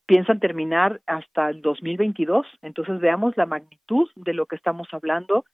piensan terminar hasta el 2022. Entonces veamos la magnitud de lo que estamos hablando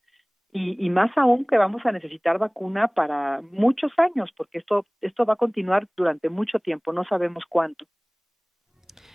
y, más aún que vamos a necesitar vacuna para muchos años, porque esto, esto va a continuar durante mucho tiempo, no sabemos cuánto.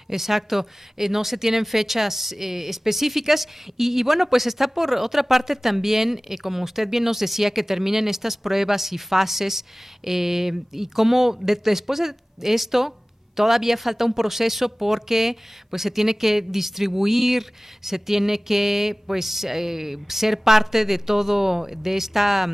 Exacto, eh, no se tienen fechas eh, específicas y, bueno, pues está por otra parte también, eh, como usted bien nos decía, que terminen estas pruebas y fases y cómo después de esto, todavía falta un proceso porque pues se tiene que distribuir, se tiene que pues eh, ser parte de todo de esta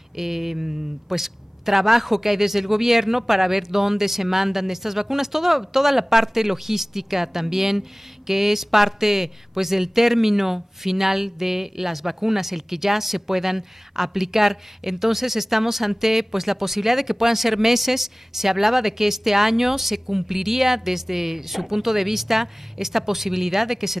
eh, pues trabajo que hay desde el gobierno para ver dónde se mandan estas vacunas, todo, toda la parte logística también, que es parte pues del término final de las vacunas, el que ya se puedan aplicar. Entonces estamos ante pues la posibilidad de que puedan ser meses. Se hablaba de que este año se cumpliría desde su punto de vista esta posibilidad de que se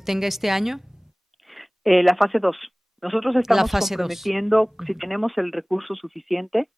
tenga este año. Eh, la fase 2. Nosotros estamos comprometiendo, si tenemos el recurso suficiente,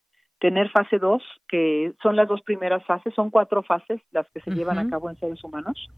tener fase 2, que son las dos primeras fases, son cuatro fases las que se llevan a cabo en seres humanos.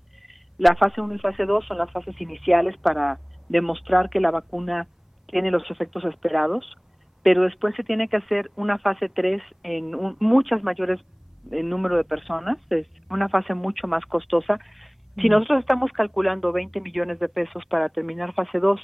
La fase 1 y fase 2 son las fases iniciales para demostrar que la vacuna tiene los efectos esperados, pero después se tiene que hacer una fase 3 en muchas mayores en número de personas, es una fase mucho más costosa. Si nosotros estamos calculando 20 millones de pesos para terminar fase 2,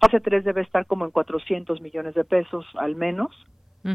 fase 3 debe estar como en 400 millones de pesos al menos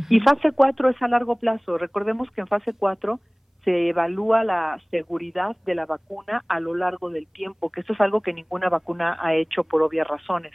y fase 4 es a largo plazo. Recordemos que en fase 4 se evalúa la seguridad de la vacuna a lo largo del tiempo, que eso es algo que ninguna vacuna ha hecho por obvias razones.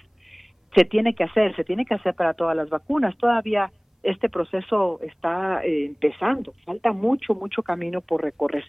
Se tiene que hacer, se tiene que hacer para todas las vacunas. Todavía este proceso está eh, empezando, falta mucho, mucho camino por recorrer.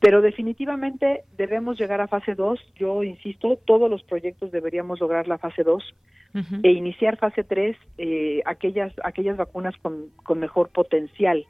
Pero definitivamente debemos llegar a fase 2. Yo insisto, todos los proyectos deberíamos lograr la fase 2 e iniciar fase 3, eh, aquellas, aquellas vacunas con, con mejor potencial.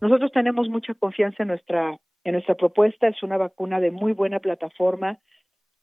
Nosotros tenemos mucha confianza en nuestra, en nuestra propuesta. Es una vacuna de muy buena plataforma.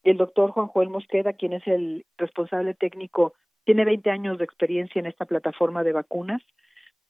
El doctor Juan Joel Mosqueda, quien es el responsable técnico, tiene 20 años de experiencia en esta plataforma de vacunas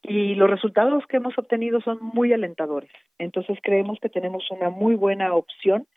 y los resultados que hemos obtenido son muy alentadores. Entonces creemos que tenemos una muy buena opción,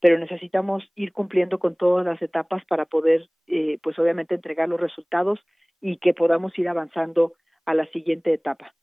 pero necesitamos ir cumpliendo con todas las etapas para poder, eh, pues obviamente, entregar los resultados y que podamos ir avanzando a la siguiente etapa.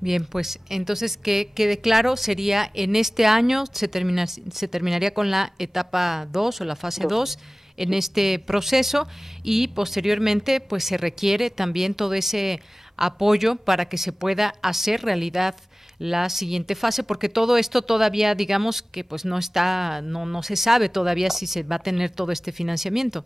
Bien, pues entonces que quede claro, sería en este año se, termina, se terminaría con la etapa 2 o la fase 2 en este proceso y posteriormente pues se requiere también todo ese apoyo para que se pueda hacer realidad la siguiente fase porque todo esto todavía digamos que pues no está no no se sabe todavía si se va a tener todo este financiamiento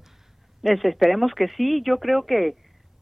esperemos que sí yo creo que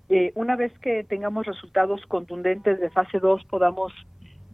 eh, una vez que tengamos resultados contundentes de fase 2 podamos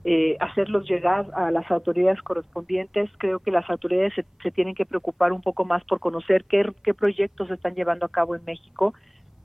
eh, hacerlos llegar a las autoridades correspondientes. Creo que las autoridades se, tienen que preocupar un poco más por conocer qué, qué proyectos se están llevando a cabo en México.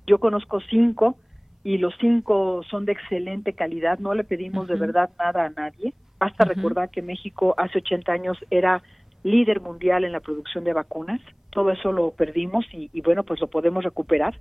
Yo conozco cinco y los cinco son de excelente calidad. No le pedimos de verdad nada a nadie. Basta recordar que México hace 80 años era líder mundial en la producción de vacunas. Todo eso lo perdimos y, y bueno, pues lo podemos recuperar.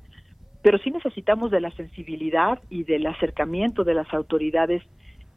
Pero sí necesitamos de la sensibilidad y del acercamiento de las autoridades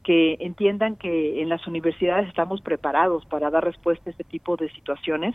que entiendan que en las universidades estamos preparados para dar respuesta a este tipo de situaciones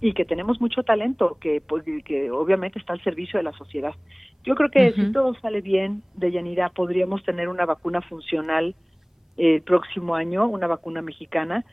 y que tenemos mucho talento que, pues, que obviamente está al servicio de la sociedad. Yo creo que si todo sale bien, de Yanira, podríamos tener una vacuna funcional el próximo año, una vacuna mexicana,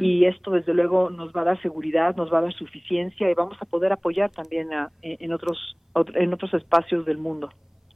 y esto desde luego nos va a dar seguridad, nos va a dar suficiencia y vamos a poder apoyar también en otros en otros espacios del mundo.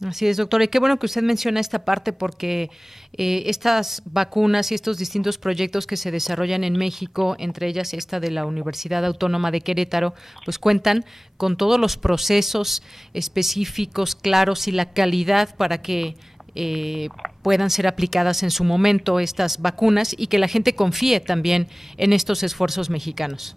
Así es, doctora. Y qué bueno que usted menciona esta parte porque eh, estas vacunas y estos distintos proyectos que se desarrollan en México, entre ellas esta de la Universidad Autónoma de Querétaro, pues cuentan con todos los procesos específicos, claros y la calidad para que eh, puedan ser aplicadas en su momento estas vacunas y que la gente confíe también en estos esfuerzos mexicanos.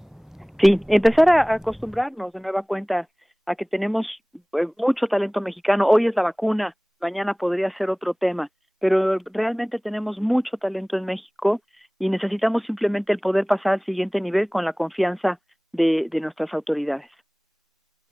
Sí, empezar a acostumbrarnos de nueva cuenta a que tenemos eh, mucho talento mexicano. Hoy es la vacuna, mañana podría ser otro tema, pero realmente tenemos mucho talento en México y necesitamos simplemente el poder pasar al siguiente nivel con la confianza de, de nuestras autoridades.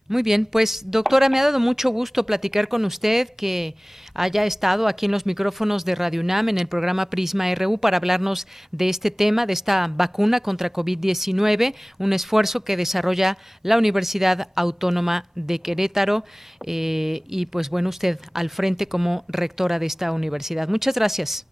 Muy bien, pues doctora, me ha dado mucho gusto platicar con usted, que haya estado aquí en los micrófonos de Radio UNAM en el programa Prisma RU para hablarnos de este tema, de esta vacuna contra COVID-19, un esfuerzo que desarrolla la Universidad Autónoma de Querétaro eh, y pues bueno, usted al frente como rectora de esta universidad. Muchas gracias.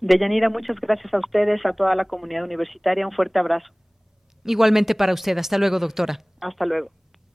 Deyanira, muchas gracias a ustedes, a toda la comunidad universitaria. Un fuerte abrazo. Igualmente para usted. Hasta luego, doctora. Hasta luego.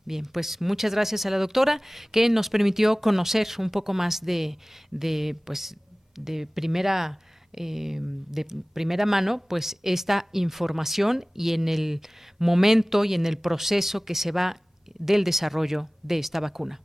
Bien, pues muchas gracias a la doctora que nos permitió conocer un poco más de, de pues, de primera eh, de primera mano, pues esta información y en el momento y en el proceso que se va del desarrollo de esta vacuna.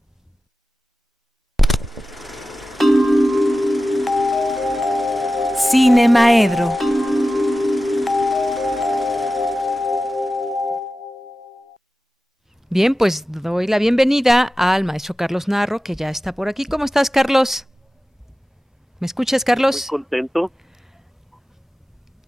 Cine Maedro. Bien, pues doy la bienvenida al maestro Carlos Narro, que ya está por aquí. ¿Cómo estás, Carlos? ¿Me escuchas, Carlos? Muy contento.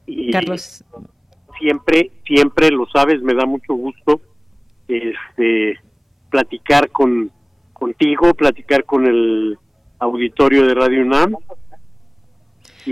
Y Carlos. Siempre, siempre lo sabes, me da mucho gusto este, platicar con contigo, platicar con el auditorio de Radio UNAM.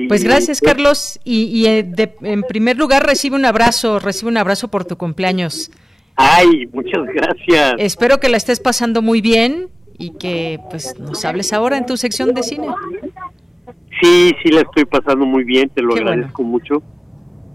pues gracias, Carlos. Y, eh, en primer lugar, recibe un abrazo, recibe un abrazo por tu cumpleaños. Ay, muchas gracias. Espero que la estés pasando muy bien y que pues nos hables ahora en tu sección de cine. Sí, sí la estoy pasando muy bien, te lo agradezco mucho.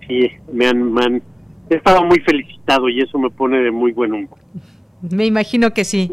Sí, me han, me he estado muy felicitado y eso me pone de muy buen humor. Me imagino que sí.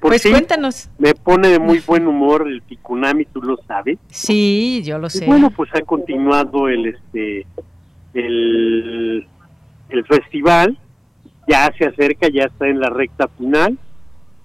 pues cuéntanos. Me pone de muy buen humor el Ticunami, tú lo sabes. Sí, yo lo sé. bueno, pues ha continuado el este el, el festival ya se acerca, ya está en la recta final,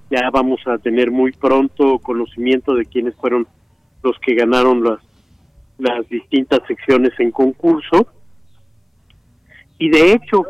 ya vamos a tener muy pronto conocimiento de quiénes fueron los que ganaron las las distintas secciones en concurso. Y de hecho,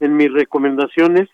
en mis recomendaciones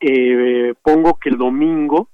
eh, pongo que el domingo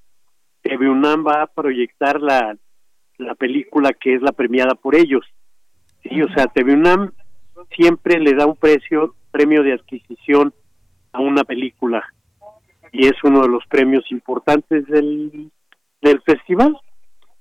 TV UNAM va a proyectar la, la película que es la premiada por ellos. Sí, o sea, TV UNAM siempre le da un precio, premio de adquisición a una película y es uno de los premios importantes del, del festival.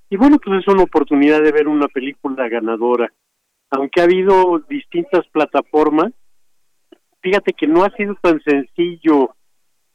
Y bueno, pues es una oportunidad de ver una película ganadora. Aunque ha habido distintas plataformas, fíjate que no ha sido tan sencillo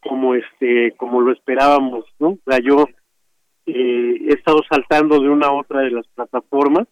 como este como lo esperábamos, ¿no? O sea, yo eh, he estado saltando de una a otra de las plataformas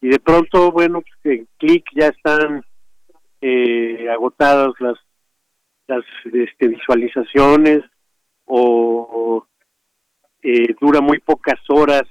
y de pronto, bueno, pues en clic ya están eh, agotadas las las este, visualizaciones o eh, dura muy pocas horas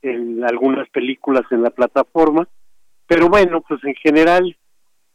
en algunas películas en la plataforma, pero bueno, pues en general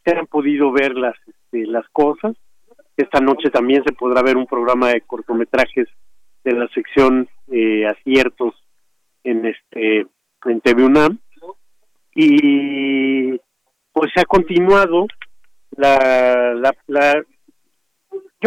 se han podido ver las este, las cosas. Esta noche también se podrá ver un programa de cortometrajes de la sección eh, aciertos en este en TV UNAM y pues se ha continuado la, la, la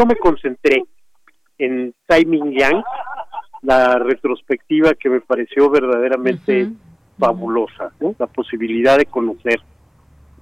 yo me concentré en Simon Yang la retrospectiva que me pareció verdaderamente fabulosa ¿no? la posibilidad de conocer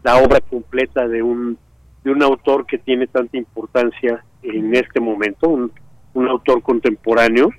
la obra completa de un de un autor que tiene tanta importancia en este momento un, un autor contemporáneo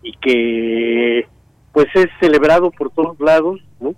y que pues es celebrado por todos lados, ¿no?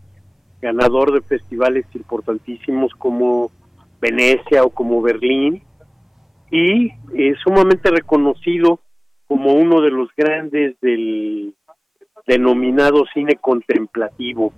ganador de festivales importantísimos como Venecia o como Berlín y es sumamente reconocido como uno de los grandes del denominado cine contemplativo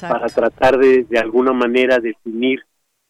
para tratar de de alguna manera definir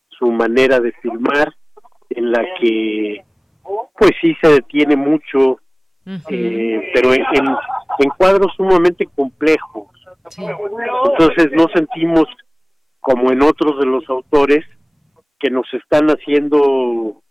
su manera de filmar en la que pues sí se detiene mucho eh, pero en, en, en cuadros sumamente complejos. Entonces no sentimos como en otros de los autores que nos están haciendo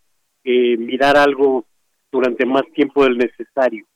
eh, mirar algo durante más tiempo del necesario.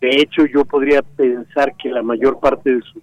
De hecho, yo podría pensar que la mayor parte de sus,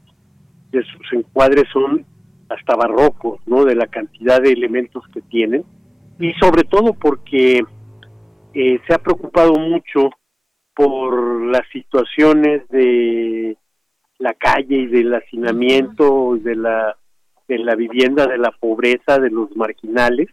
de sus encuadres son hasta barrocos, ¿no? De la cantidad de elementos que tienen. Y sobre todo porque eh, se ha preocupado mucho por las situaciones de la calle y del hacinamiento, de la, de la vivienda, de la pobreza, de los marginales.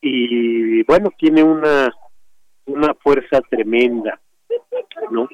Y bueno, tiene una, una fuerza tremenda. ¿no?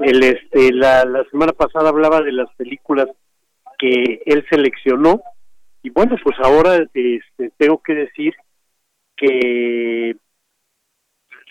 El, este, la, la semana pasada hablaba de las películas que él seleccionó y bueno, pues ahora este, tengo que decir que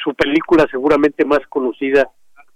su película seguramente más conocida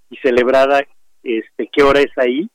y celebrada, este, ¿qué hora es ahí?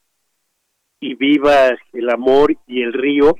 Y Viva el Amor y el Río,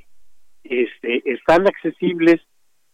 este, están accesibles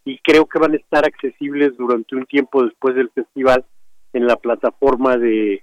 y creo que van a estar accesibles durante un tiempo después del festival en la plataforma de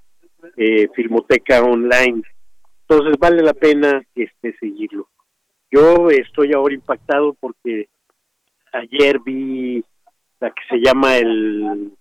eh, Filmoteca Online. Entonces vale la pena este seguirlo. Yo estoy ahora impactado porque ayer vi la que se llama el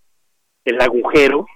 el agujero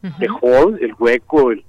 de Hall, el hueco, el,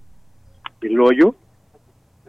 el hoyo,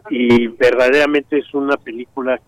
y verdaderamente es una película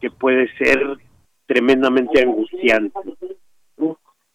que puede ser tremendamente angustiante.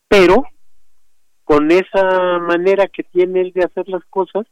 Pero con esa manera que tiene él de hacer las cosas,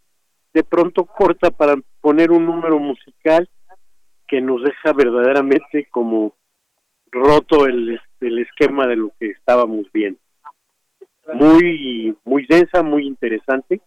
de pronto corta para poner un número musical que nos deja verdaderamente como roto el, el esquema de lo que estábamos viendo. Muy, muy densa, muy interesante,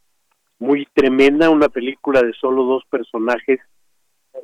muy tremenda, una película de solo dos personajes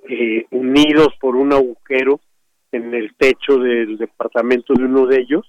eh, unidos por un agujero en el techo del departamento de uno de ellos,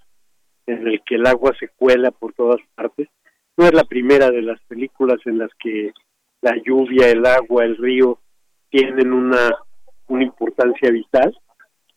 en el que el agua se cuela por todas partes. No es la primera de las películas en las que la lluvia, el agua, el río tienen una, importancia vital.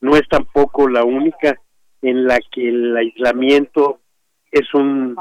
No es tampoco la única en la que el aislamiento es un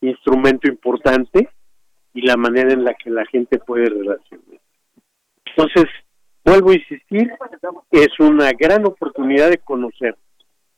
instrumento importante y la manera en la que la gente puede relacionar. Entonces, vuelvo a insistir, es una gran oportunidad de conocer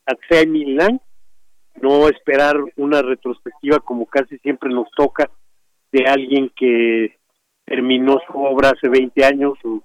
a Tsai Lang, no esperar una retrospectiva como casi siempre nos toca de alguien que terminó su obra hace 20 años o,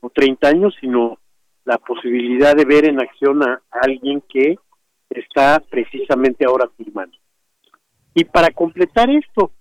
o 30 años, sino la posibilidad de ver en acción a alguien que está precisamente ahora filmando. Y para completar esto,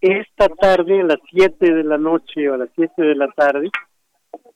esta tarde, a las 7 de la noche o a las 7 de la tarde,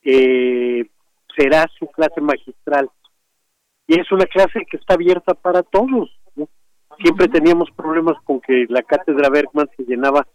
eh, será su clase magistral. Y es una clase que está abierta para todos. ¿no? Siempre teníamos problemas con que la cátedra Bergman se llenaba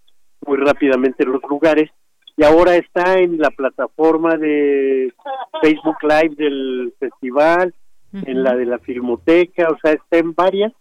muy rápidamente los lugares y ahora está en la plataforma de Facebook Live del festival, en la de la Filmoteca, o sea, está en varias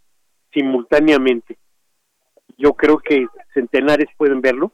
simultáneamente. Yo creo que centenares pueden verlo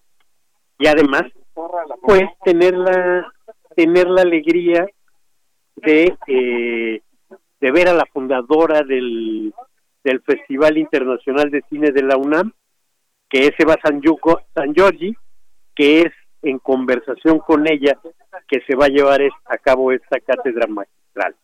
y además, pues tener la tener la alegría de eh, de ver a la fundadora del del Festival Internacional de Cine de la UNAM, que es Eva San, Yugo- San Giorgi, que es en conversación con ella que se va a llevar a cabo esta cátedra magistral.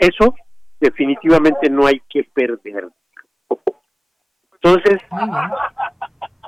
Eso definitivamente no hay que perder. Entonces,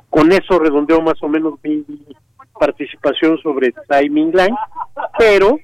con eso redondeo más o menos mi participación sobre Timing Line, pero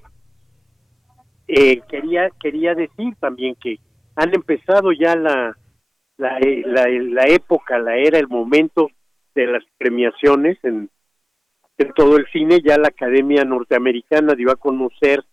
eh, quería quería decir también que han empezado ya la la, eh, la, la época, la era, el momento de las premiaciones en, todo el cine. Ya la Academia Norteamericana dio a conocer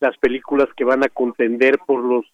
las películas que van a contender por los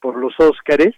por los Óscares.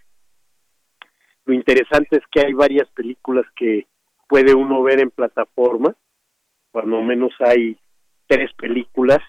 Lo interesante es que hay varias películas que puede uno ver en plataforma. Cuando menos hay tres películas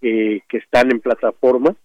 que están en plataforma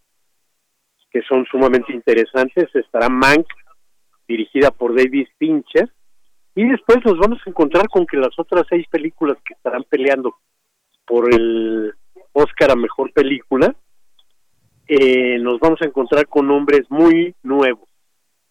que son sumamente interesantes. Estará Mank, dirigida por David Fincher, y después nos vamos a encontrar con que las otras seis películas que estarán peleando por el Oscar a Mejor Película, eh, nos vamos a encontrar con nombres muy nuevos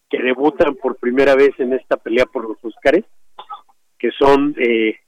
que debutan por primera vez en esta pelea por los Oscars, que son eh,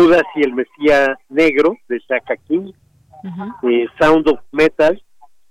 Judas y el Mesías Negro de Shaka King, eh, Sound of Metal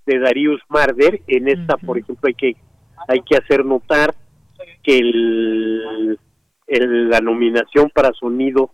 de Darius Marder. En esta, por ejemplo, hay que hay que hacer notar que el, el- la nominación para sonido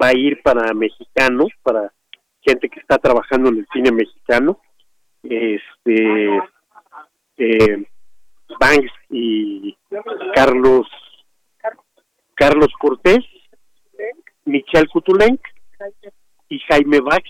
va a ir para mexicanos, para gente que está trabajando en el cine mexicano. Este eh, Banks y Carlos Carlos Cortés, Michel Kutulenk y Jaime Bach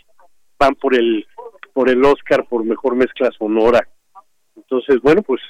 van por el por el Oscar por mejor mezcla sonora. Entonces, bueno, pues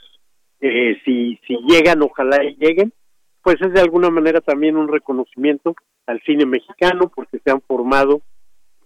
eh, si si llegan, ojalá y lleguen, pues es de alguna manera también un reconocimiento al cine mexicano porque se han formado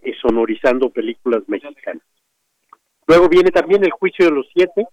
eh, sonorizando películas mexicanas. Luego viene también El Juicio de los Siete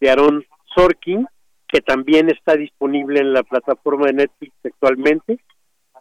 de Aaron Sorkin, que también está disponible en la plataforma de Netflix actualmente.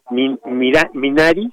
Min- Minari,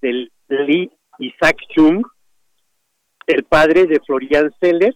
del Lee Isaac Chung, el padre de Florian Seller,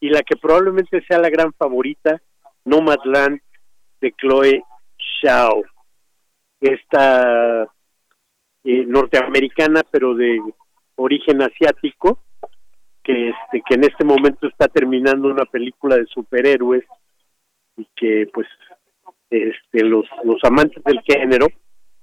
y la que probablemente sea la gran favorita, Nomadland, de Chloe Shao. Esta eh, norteamericana, pero de origen asiático, que este que en este momento está terminando una película de superhéroes y que pues este los los amantes del género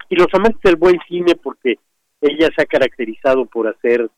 y los amantes del buen cine porque ella se ha caracterizado por hacer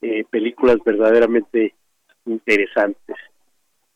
eh, películas verdaderamente interesantes.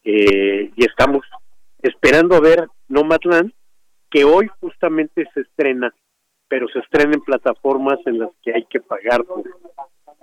Eh, y estamos esperando a ver Nomadland que hoy justamente se estrena pero se estrena en plataformas en las que hay que pagar por,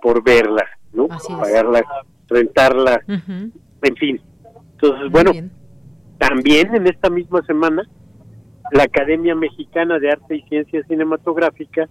por verla no pagarla rentarla en fin. Entonces bueno también en esta misma semana la Academia Mexicana de Arte y Ciencia Cinematográfica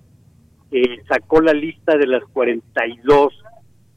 eh, sacó la lista de las 42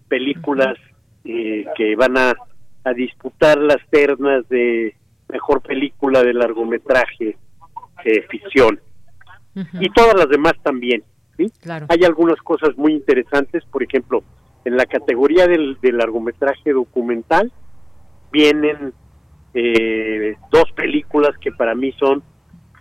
películas eh, que van a, a disputar las ternas de mejor película de largometraje de ficción. Y todas las demás también ¿sí? hay algunas cosas muy interesantes por ejemplo en la categoría del, del largometraje documental vienen eh, dos películas que para mí son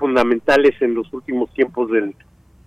fundamentales en los últimos tiempos del,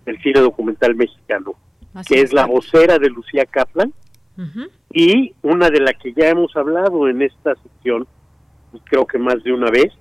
del cine documental mexicano, Así que es, La vocera de Lucía Kaplan y una de la que ya hemos hablado en esta sección, creo que más de una vez,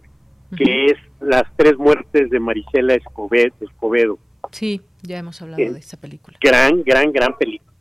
que es Las tres muertes de Marisela Escobe- Escobedo. Sí, ya hemos hablado Eh, de esa película. Gran, gran, gran película.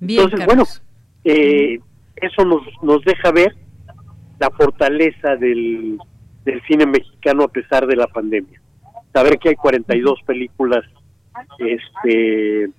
Bien, Entonces, Carlos. bueno, eh, eso nos, nos deja ver la fortaleza del, del cine mexicano a pesar de la pandemia. Saber que hay 42 películas este,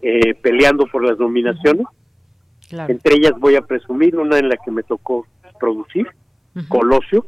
eh, peleando por las nominaciones. Entre ellas voy a presumir una en la que me tocó producir, Colosio,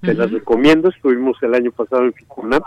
te las recomiendo, estuvimos el año pasado en Ficunam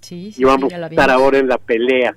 sí, y vamos a estar ahora en la pelea,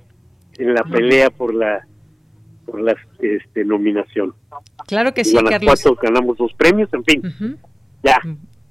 en la pelea por la por la este, nominación. Claro que En sí, Carlos. Guanajuato ganamos dos premios, en fin, ya,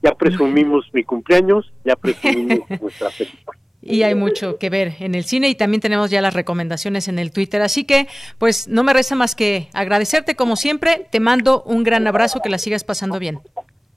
ya presumimos mi cumpleaños, ya presumimos nuestra película. Y hay mucho que ver en el cine y también tenemos ya las recomendaciones en el Twitter. Así que, pues, no me resta más que agradecerte como siempre. Te mando un gran abrazo, que la sigas pasando bien.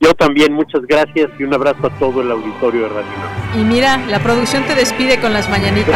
Yo también, muchas gracias y un abrazo a todo el auditorio de Radio. Y mira, la producción te despide con las mañanitas.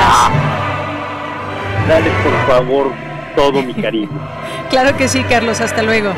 Dale por favor todo mi cariño. Claro que sí, Carlos. Hasta luego.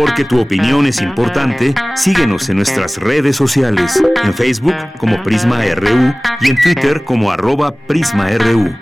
Porque tu opinión es importante, síguenos en nuestras redes sociales, en Facebook como Prisma RU y en Twitter como arroba PrismaRU.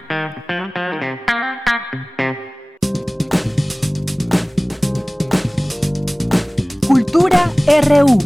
Cultura RU.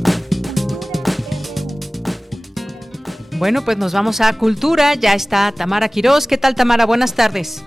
Bueno, pues nos vamos a Cultura. Ya está Tamara Quirós. ¿Qué tal, Tamara? Buenas tardes.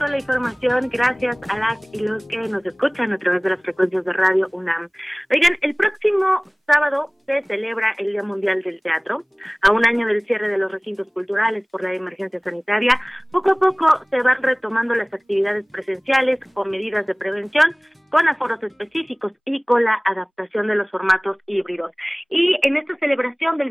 Con la información gracias a las y los que nos escuchan a través de las frecuencias de radio UNAM. Oigan, el próximo sábado se celebra el Día Mundial del Teatro. A un año del cierre de los recintos culturales por la emergencia sanitaria, poco a poco se van retomando las actividades presenciales con medidas de prevención, con aforos específicos y con la adaptación de los formatos híbridos. Y en esta celebración del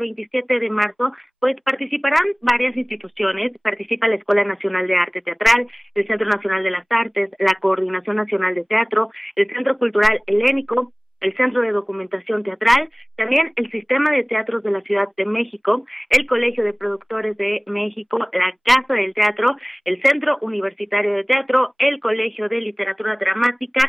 27 de marzo, pues participarán varias instituciones. Participa la Escuela Nacional de Arte Teatral, el Centro Nacional de las Artes, la Coordinación Nacional de Teatro, el Centro Cultural Helénico, el Centro de Documentación Teatral, también el Sistema de Teatros de la Ciudad de México, el Colegio de Productores de México, la Casa del Teatro, el Centro Universitario de Teatro, el Colegio de Literatura Dramática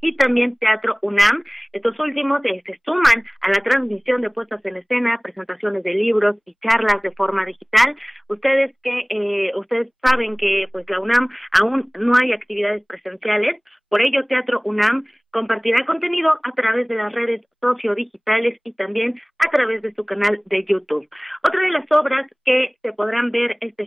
y también Teatro UNAM. Estos últimos eh, se suman a la transmisión de puestas en escena, presentaciones de libros y charlas de forma digital. Ustedes que eh, ustedes saben que pues la UNAM aún no hay actividades presenciales, por ello Teatro UNAM compartirá contenido a través de las redes sociodigitales y también a través de su canal de YouTube. Otra de las obras que se podrán ver este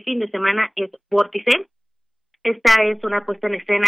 fin de semana es Vórtice. Esta es una puesta en escena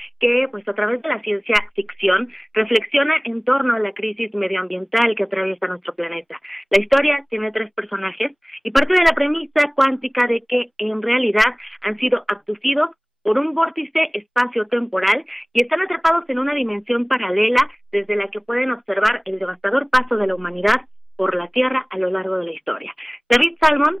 que, pues, a través de la ciencia ficción, reflexiona en torno a la crisis medioambiental que atraviesa nuestro planeta. La historia tiene tres personajes y parte de la premisa cuántica de que en realidad han sido abducidos por un vórtice espacio-temporal y están atrapados en una dimensión paralela desde la que pueden observar el devastador paso de la humanidad por la Tierra a lo largo de la historia. David Salmon,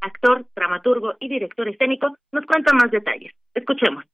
actor, dramaturgo y director escénico, nos cuenta más detalles. Escuchemos.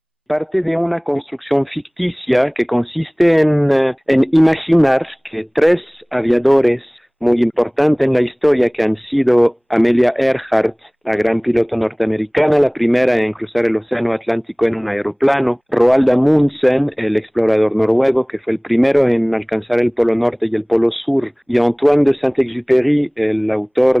parte de una construcción ficticia que consiste en, eh, en imaginar que tres aviadores muy importantes en la historia que han sido Amelia Earhart, la gran piloto norteamericana, la primera en cruzar el Océano Atlántico en un aeroplano, Roald Amundsen, el explorador noruego, que fue el primero en alcanzar el Polo Norte y el Polo Sur, y Antoine de Saint-Exupéry, el autor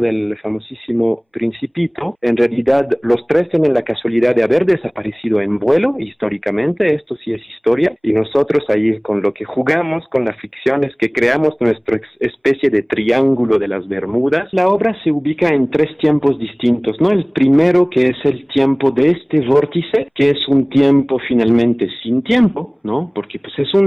del famosísimo Principito. En realidad, los tres tienen la casualidad de haber desaparecido en vuelo, históricamente, esto sí es historia, y nosotros ahí con lo que jugamos, con la ficción, es que creamos nuestra especie de triángulo de las Bermudas. La obra se ubica en tres tiempos distintos, ¿no? El primero que es el tiempo de este vórtice, que es un tiempo finalmente sin tiempo, ¿no? Porque pues es un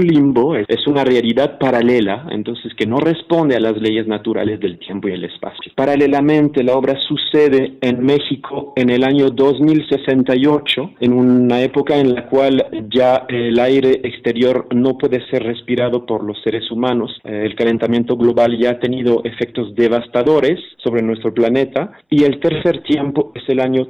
limbo, es, una realidad paralela, entonces que no responde a las leyes naturales del tiempo y el espacio. Paralelamente, la obra sucede en México en el año 2068, en una época en la cual ya el aire exterior no puede ser respirado por los seres humanos. Eh, el calentamiento global ya ha tenido efectos devastadores sobre nuestro planeta. Y el tercer tiempo es el año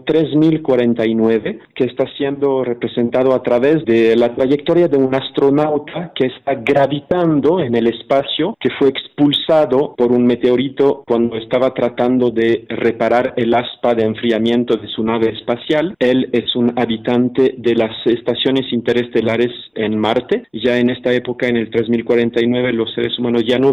3049, que está siendo representado a través de la trayectoria de un astronauta que está gravitando en el espacio, que fue expulsado por un meteorito cuando estaba tratando de reparar el aspa de enfriamiento de su nave espacial. Él es un habitante de las estaciones interestelares en Marte. Ya en esta época, en el 3049, los seres humanos ya no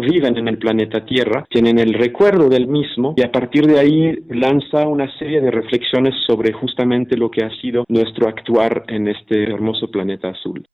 viven en el planeta Tierra, tienen el recuerdo del mismo y a partir de ahí lanza una serie serie de reflexiones sobre justamente lo que ha sido nuestro actuar en este hermoso planeta azul.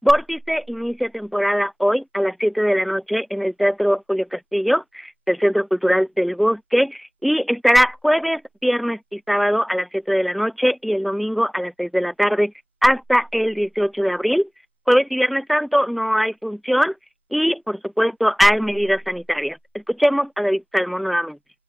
Vórtice inicia temporada hoy a las 7 de la noche en el Teatro Julio Castillo del Centro Cultural del Bosque y estará jueves, viernes y sábado a las 7 de la noche y el domingo a las 6 de la tarde hasta el 18 de abril. Jueves y viernes santo no hay función y por supuesto hay medidas sanitarias. Escuchemos a David Salmón nuevamente.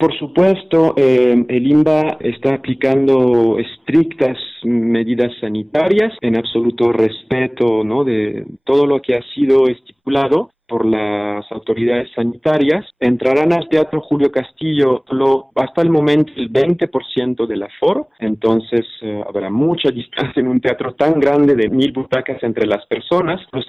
Por supuesto, eh, el INBA está aplicando estrictas medidas sanitarias en absoluto respeto ¿no? de todo lo que ha sido estipulado por las autoridades sanitarias. Entrarán al Teatro Julio Castillo lo, hasta el momento el 20% del aforo, entonces eh, habrá mucha distancia en un teatro tan grande de mil butacas entre las personas. Los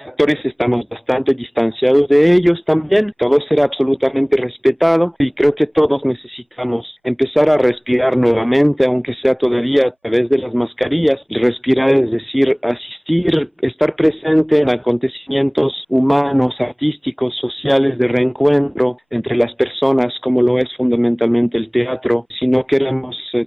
actores estamos bastante distanciados de ellos también. Todo será absolutamente respetado y creo que todos necesitamos empezar a respirar nuevamente, aunque sea todavía a través de las mascarillas. Respirar es decir, asistir, estar presente en acontecimientos humanos, artísticos, sociales de reencuentro entre las personas, como lo es fundamentalmente el teatro, si no queremos eh,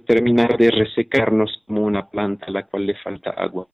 terminar de resecarnos como una planta a la cual le falta agua.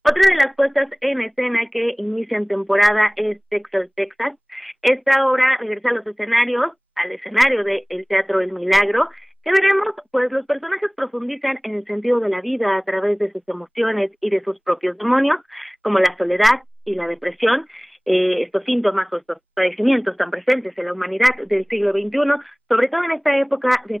Otra de las puestas en escena que inicia en temporada es Texas, Texas. Esta obra regresa a los escenarios, al escenario del Teatro El Milagro, que veremos, pues los personajes profundizan en el sentido de la vida a través de sus emociones y de sus propios demonios, como la soledad y la depresión, eh, estos síntomas o estos padecimientos tan presentes en la humanidad del siglo XXI, sobre todo en esta época de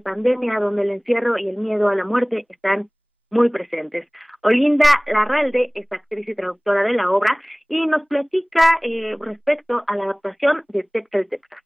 pandemia donde el encierro y el miedo a la muerte están muy presentes. Olinda Larralde es actriz y traductora de la obra y nos platica eh, respecto a la adaptación de Texas, Texas.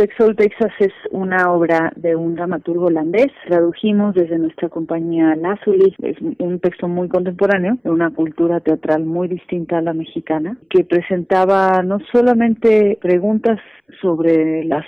Texol, Texas es una obra de un dramaturgo holandés. Tradujimos desde nuestra compañía Lazuli. Es un texto muy contemporáneo, de una cultura teatral muy distinta a la mexicana, que presentaba no solamente preguntas sobre las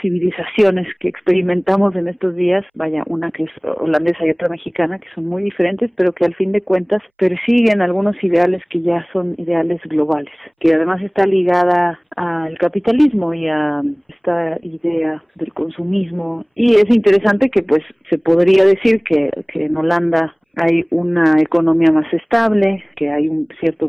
civilizaciones que experimentamos en estos días, vaya, una que es holandesa y otra mexicana, que son muy diferentes, pero que al fin de cuentas persiguen algunos ideales que ya son ideales globales, que además está ligada al capitalismo y a esta idea del consumismo. Y es interesante que pues se podría decir que, que en Holanda hay una economía más estable, que hay un cierto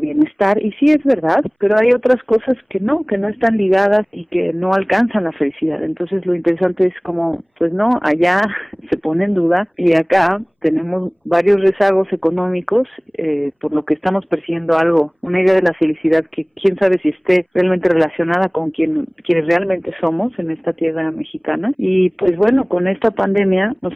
bienestar, y sí es verdad, pero hay otras cosas que no, que no están ligadas y que no alcanzan la felicidad. Entonces lo interesante es como, pues no, allá se pone en duda y acá tenemos varios rezagos económicos, eh, por lo que estamos persiguiendo algo, una idea de la felicidad que quién sabe si esté realmente relacionada con quien, quienes realmente somos en esta tierra mexicana. Y pues bueno, con esta pandemia nos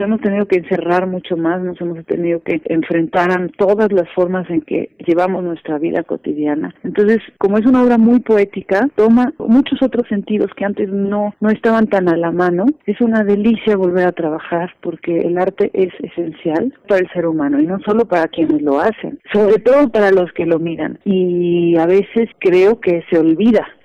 hemos tenido que encerrar mucho más, nos hemos tenido que enfrentaran todas las formas en que llevamos nuestra vida cotidiana. Entonces, como es una obra muy poética, toma muchos otros sentidos que antes no, no estaban tan a la mano. Es una delicia volver a trabajar porque el arte es esencial para el ser humano y no solo para quienes lo hacen, sobre todo para los que lo miran. Y a veces creo que se olvida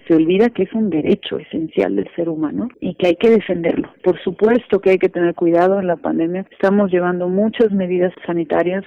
se olvida que es un derecho esencial del ser humano y que hay que defenderlo. Por supuesto que hay que tener cuidado en la pandemia. Estamos llevando muchas medidas sanitarias.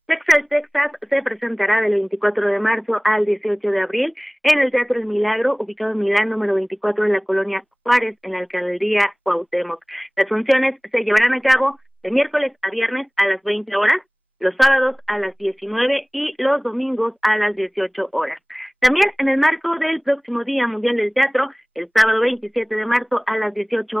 Texas, Texas se presentará del 24 de marzo al 18 de abril en el Teatro El Milagro, ubicado en Milán, número 24 en la colonia Juárez, en la alcaldía Cuauhtémoc. Las funciones se llevarán a cabo de miércoles a viernes a las 20 horas, los sábados a las 19 y los domingos a las 18 horas. También en el marco del próximo Día Mundial del Teatro, el sábado 27 de marzo a las 18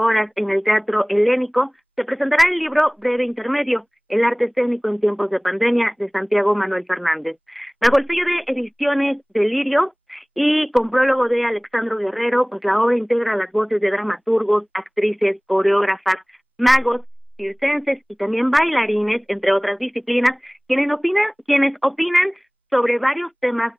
horas en el Teatro Helénico, se presentará el libro Breve Intermedio, El arte escénico en tiempos de pandemia, de Santiago Manuel Fernández. Bajo el sello de ediciones Delirio y con prólogo de Alexandro Guerrero, pues la obra integra las voces de dramaturgos, actrices, coreógrafas, magos, circenses y también bailarines, entre otras disciplinas, quienes opinan, quienes opinan sobre varios temas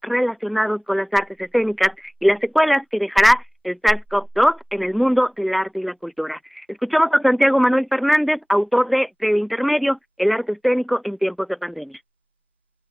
relacionados con las artes escénicas y las secuelas que dejará el SARS-CoV-2 en el mundo del arte y la cultura. Escuchamos a Santiago Manuel Fernández, autor de Breve Intermedio, el arte escénico en tiempos de pandemia.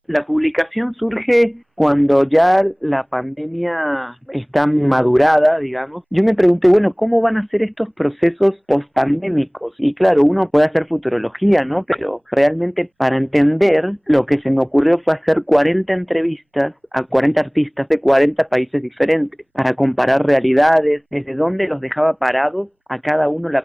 La publicación surge cuando ya la pandemia está madurada, digamos. Yo me pregunté, bueno, ¿cómo van a ser estos procesos post-pandémicos? Y claro, uno puede hacer futurología, ¿no? Pero realmente para entender lo que se me ocurrió fue hacer 40 entrevistas a 40 artistas de 40 países diferentes para comparar realidades, desde dónde los dejaba parados a cada uno la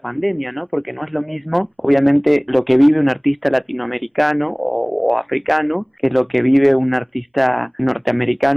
pandemia, ¿no? Porque no es lo mismo, obviamente, lo que vive un artista latinoamericano o, africano que lo que vive un artista norteamericano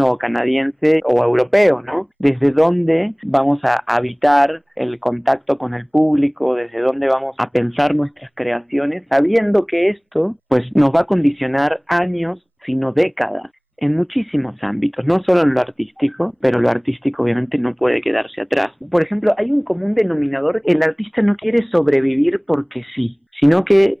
o canadiense o europeo, ¿no? Desde dónde vamos a habitar el contacto con el público, desde dónde vamos a pensar nuestras creaciones, sabiendo que esto, pues, nos va a condicionar años sino décadas en muchísimos ámbitos, no solo en lo artístico, pero lo artístico obviamente no puede quedarse atrás. Por ejemplo, hay un común denominador, el artista no quiere sobrevivir porque sí, sino que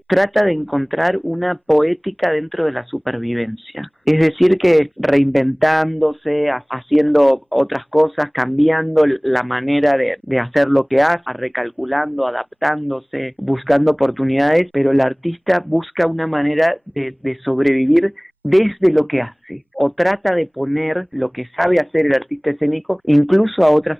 trata de encontrar una poética dentro de la supervivencia. Es decir, que reinventándose, haciendo otras cosas, cambiando la manera de, hacer lo que hace, recalculando, adaptándose, buscando oportunidades, pero el artista busca una manera de, de sobrevivir desde lo que hace o trata de poner lo que sabe hacer el artista escénico incluso a otras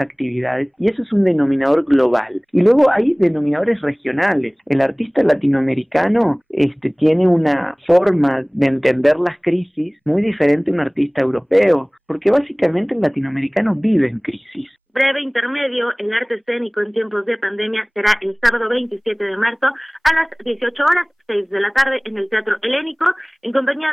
actividades y eso es un denominador global. Y luego hay denominadores regionales. El artista latinoamericano este tiene una forma de entender las crisis muy diferente a un artista europeo porque básicamente el latinoamericano vive en crisis breve intermedio, el arte escénico en tiempos de pandemia será el sábado 27 de marzo a las 18 horas, 6 de la tarde en el Teatro Helénico, en compañía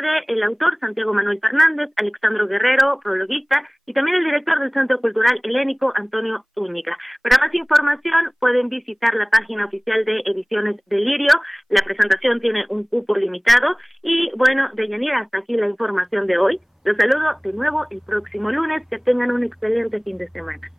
de el autor Santiago Manuel Fernández, Alexandro Guerrero, prologuista, y también el director del Centro Cultural Helénico, Antonio Zúñiga. Para más información pueden visitar la página oficial de Ediciones Delirio. La presentación tiene un cupo limitado y bueno, de Yanira, hasta aquí la información de hoy. Los saludo de nuevo el próximo lunes. Que tengan un excelente fin de semana.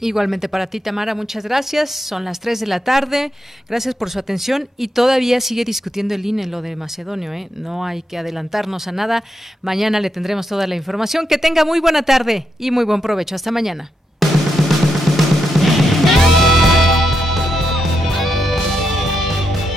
Igualmente para ti, Tamara, muchas gracias. Son las 3 de la tarde. Gracias por su atención. Y todavía sigue discutiendo el INE lo de Macedonio. ¿eh? No hay que adelantarnos a nada. Mañana le tendremos toda la información. Que tenga muy buena tarde y muy buen provecho. Hasta mañana.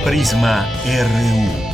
Prisma RU.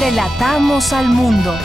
Relatamos al mundo.